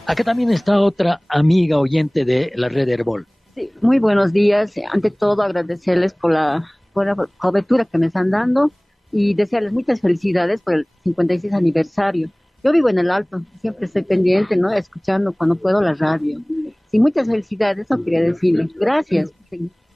Acá también está otra amiga oyente de la red Herbol. Sí, muy buenos días. Ante todo, agradecerles por la, por la cobertura que me están dando y desearles muchas felicidades por el 56 aniversario. Yo vivo en el Alto, siempre estoy pendiente, ¿no? Escuchando cuando puedo la radio. Sí, muchas felicidades, eso quería decirle. Gracias.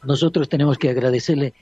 Nosotros tenemos que agradecerle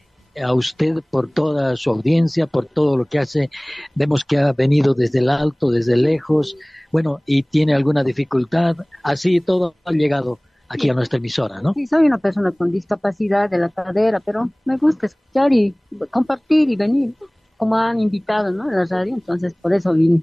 a usted por toda su audiencia, por todo lo que hace. Vemos que ha venido desde el alto, desde lejos, bueno, y tiene alguna dificultad. Así todo ha llegado aquí a nuestra emisora, ¿no? Sí, soy una persona con discapacidad de la cadera, pero me gusta escuchar y compartir y venir, como han invitado, ¿no? A la radio, entonces por eso vine.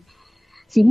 Sí,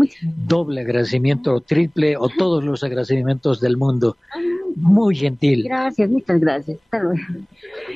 Doble agradecimiento, triple o todos los agradecimientos del mundo. Muy gentil. Gracias, muchas gracias.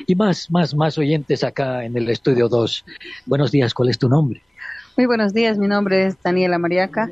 Y más, más, más oyentes acá en el estudio 2. Buenos días, ¿cuál es tu nombre? Muy buenos días, mi nombre es Daniela Mariaca.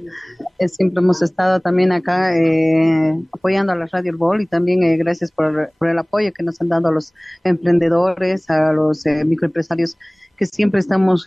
Eh, siempre hemos estado también acá eh, apoyando a la Radio Herbol y también eh, gracias por, el apoyo que nos han dado a los emprendedores, a los microempresarios que siempre estamos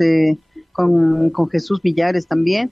con, con, Jesús Villares también.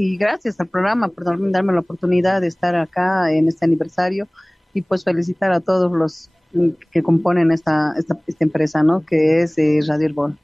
Y gracias al programa por darme la oportunidad de estar acá en este aniversario y pues felicitar a todos los que componen esta, esta, esta empresa, ¿no? Que es Radio Herbol.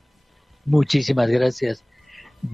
Muchísimas gracias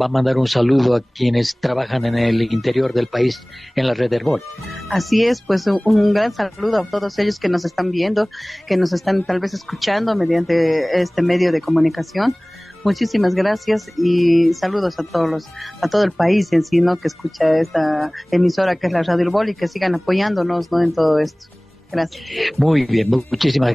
va a mandar un saludo a quienes trabajan en el interior del país en la red Herbol. Así es, pues un gran saludo a todos ellos que nos están viendo, que nos están tal vez escuchando mediante este medio de comunicación. Muchísimas gracias y saludos a todos los, a todo el país en sí, ¿no? Que escucha esta emisora que es la Radio Herbol y que sigan apoyándonos, ¿no? En todo esto. Gracias. Muy bien, muchísimas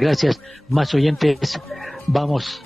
gracias. Más oyentes, vamos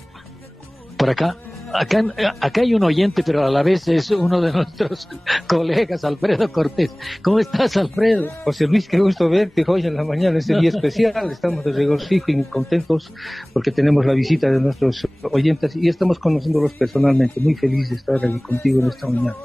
por acá acá, acá hay un oyente, pero a la vez es uno de nuestros colegas, Alfredo Cortés. ¿Cómo estás, Alfredo? José Luis, qué gusto verte hoy en la mañana, este día especial. Estamos de regocijo y contentos porque tenemos la visita de nuestros oyentes y estamos conociéndolos personalmente. Muy feliz de estar aquí contigo en esta mañana.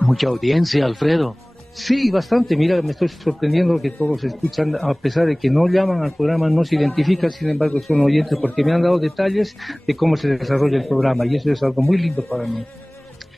Mucha audiencia, Alfredo. Sí, bastante. Mira, me estoy sorprendiendo que todos escuchan, a pesar de que no llaman al programa, no se identifican, sin embargo son oyentes porque me han dado detalles de cómo se desarrolla el programa y eso es algo muy lindo para mí.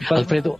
Alfredo,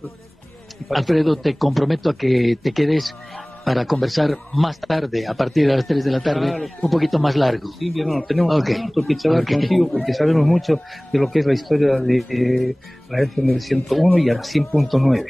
Alfredo, te comprometo a que te quedes para conversar más tarde, a partir de las 3 de la tarde, un poquito más largo. Sí, no, tenemos mucho que charlar contigo porque sabemos mucho de lo que es la historia de eh, la FM 101 y a la 100.9.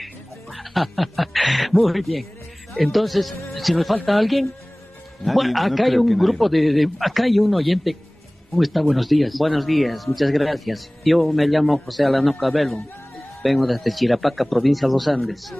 Muy bien. Entonces, si nos falta alguien, bueno, acá hay un grupo de, acá hay un oyente. ¿Cómo está? Buenos días. Buenos días, muchas gracias. Yo me llamo José Alano Cabello, vengo desde Chirapaca, provincia de los Andes,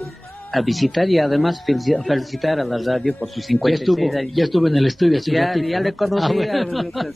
a visitar y además felicitar a la radio por sus 56 ya estuvo, Ya estuve en el estudio hace ya, ya le conocí. Ah,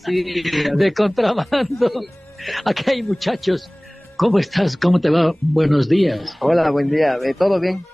de contrabando. Acá hay muchachos. ¿Cómo estás? ¿Cómo te va? Buenos días. Hola, buen día. Eh, ¿Todo bien?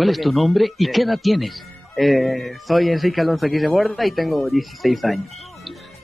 ¿Cuál es tu nombre y qué edad tienes? Eh, soy Enrique Alonso Aguirre Borda y tengo 16 años.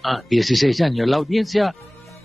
Ah, 16 años. La audiencia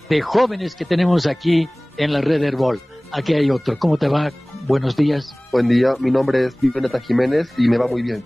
de jóvenes que tenemos aquí en la red Herbol. Aquí hay otro. ¿Cómo te va? Buenos días. Buen día. Mi nombre es Viveneta Jiménez y me va muy bien.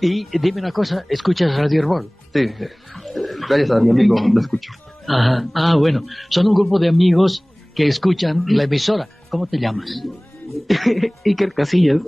Y dime una cosa, ¿escuchas Radio Herbol? Sí. Gracias a mi amigo, lo escucho. Ajá. Ah, bueno. Son un grupo de amigos que escuchan la emisora. ¿Cómo te llamas? Iker Casillas.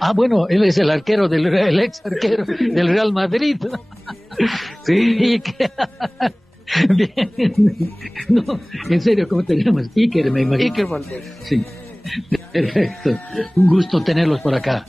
Ah, bueno, él es el arquero del el ex arquero del Real Madrid. Sí. Bien. No, en serio, ¿cómo te llamas? Iker, me imagino. Iker Valdés. Sí. Perfecto. Un gusto tenerlos por acá.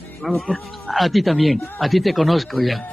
A ti también. A ti te conozco ya.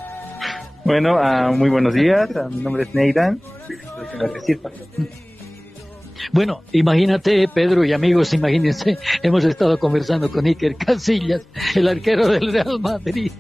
Bueno, uh, muy buenos días. Uh, mi nombre es Neidan. Bueno, imagínate, Pedro y amigos, imagínense, hemos estado conversando con Iker Casillas, el arquero del Real Madrid.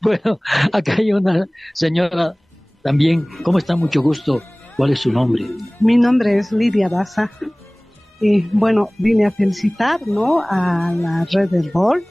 Bueno, acá hay una señora también. ¿Cómo está? Mucho gusto. ¿Cuál es su nombre? Mi nombre es Lidia Baza. Y bueno, vine a felicitar ¿no? a la red del gol.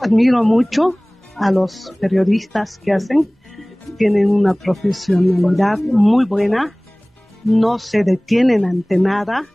Admiro mucho a los periodistas que hacen. Tienen una profesionalidad muy buena no se detienen ante nada.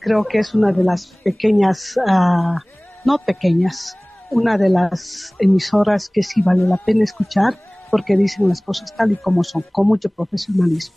Creo que es una de las pequeñas, uh, no pequeñas, una de las emisoras que sí vale la pena escuchar porque dicen las cosas tal y como son, con mucho profesionalismo.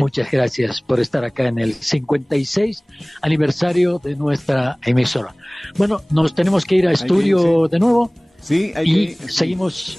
Muchas gracias por estar acá en el 56 aniversario de nuestra emisora. Bueno, nos tenemos que ir a estudio de nuevo. Sí, hay y seguimos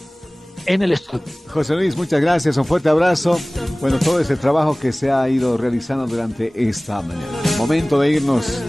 en el estudio. José Luis, muchas gracias, un fuerte abrazo. Bueno, todo ese trabajo que se ha ido realizando durante esta mañana. Momento de irnos.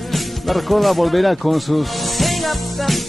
La Rocola volverá con sus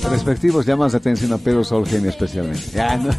respectivos llamas de atención a Pedro Sol Genio especialmente. Ya, ¿no?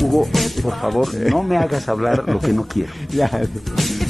Hugo, por favor, no me hagas hablar lo que no quiero. Ya.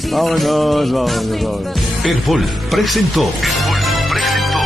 Vámonos, vámonos, vámonos. Herbol presentó. Herbol presentó.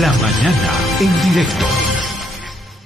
La mañana en directo.